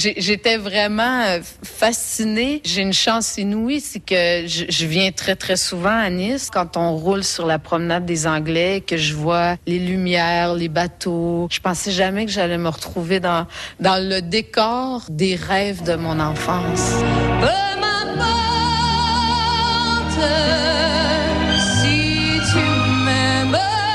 J'étais vraiment euh, fascinée. J'ai une chance inouïe, c'est que je, viens très, très souvent à Nice quand on roule sur la promenade des Anglais, que je vois les lumières, les bateaux. Je pensais jamais que j'allais me retrouver dans, dans le décor des rêves de mon enfance.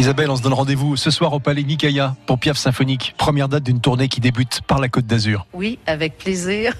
Isabelle, on se donne rendez-vous ce soir au Palais Nicaïa pour Piaf Symphonique. Première date d'une tournée qui débute par la Côte d'Azur. Oui, avec plaisir.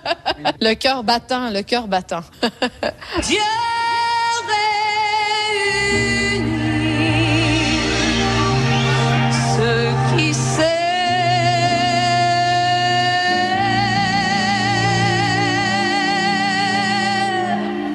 le cœur battant, le cœur battant. Dieu.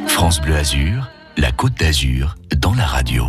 France Bleu Azur, la Côte d'Azur, dans la radio.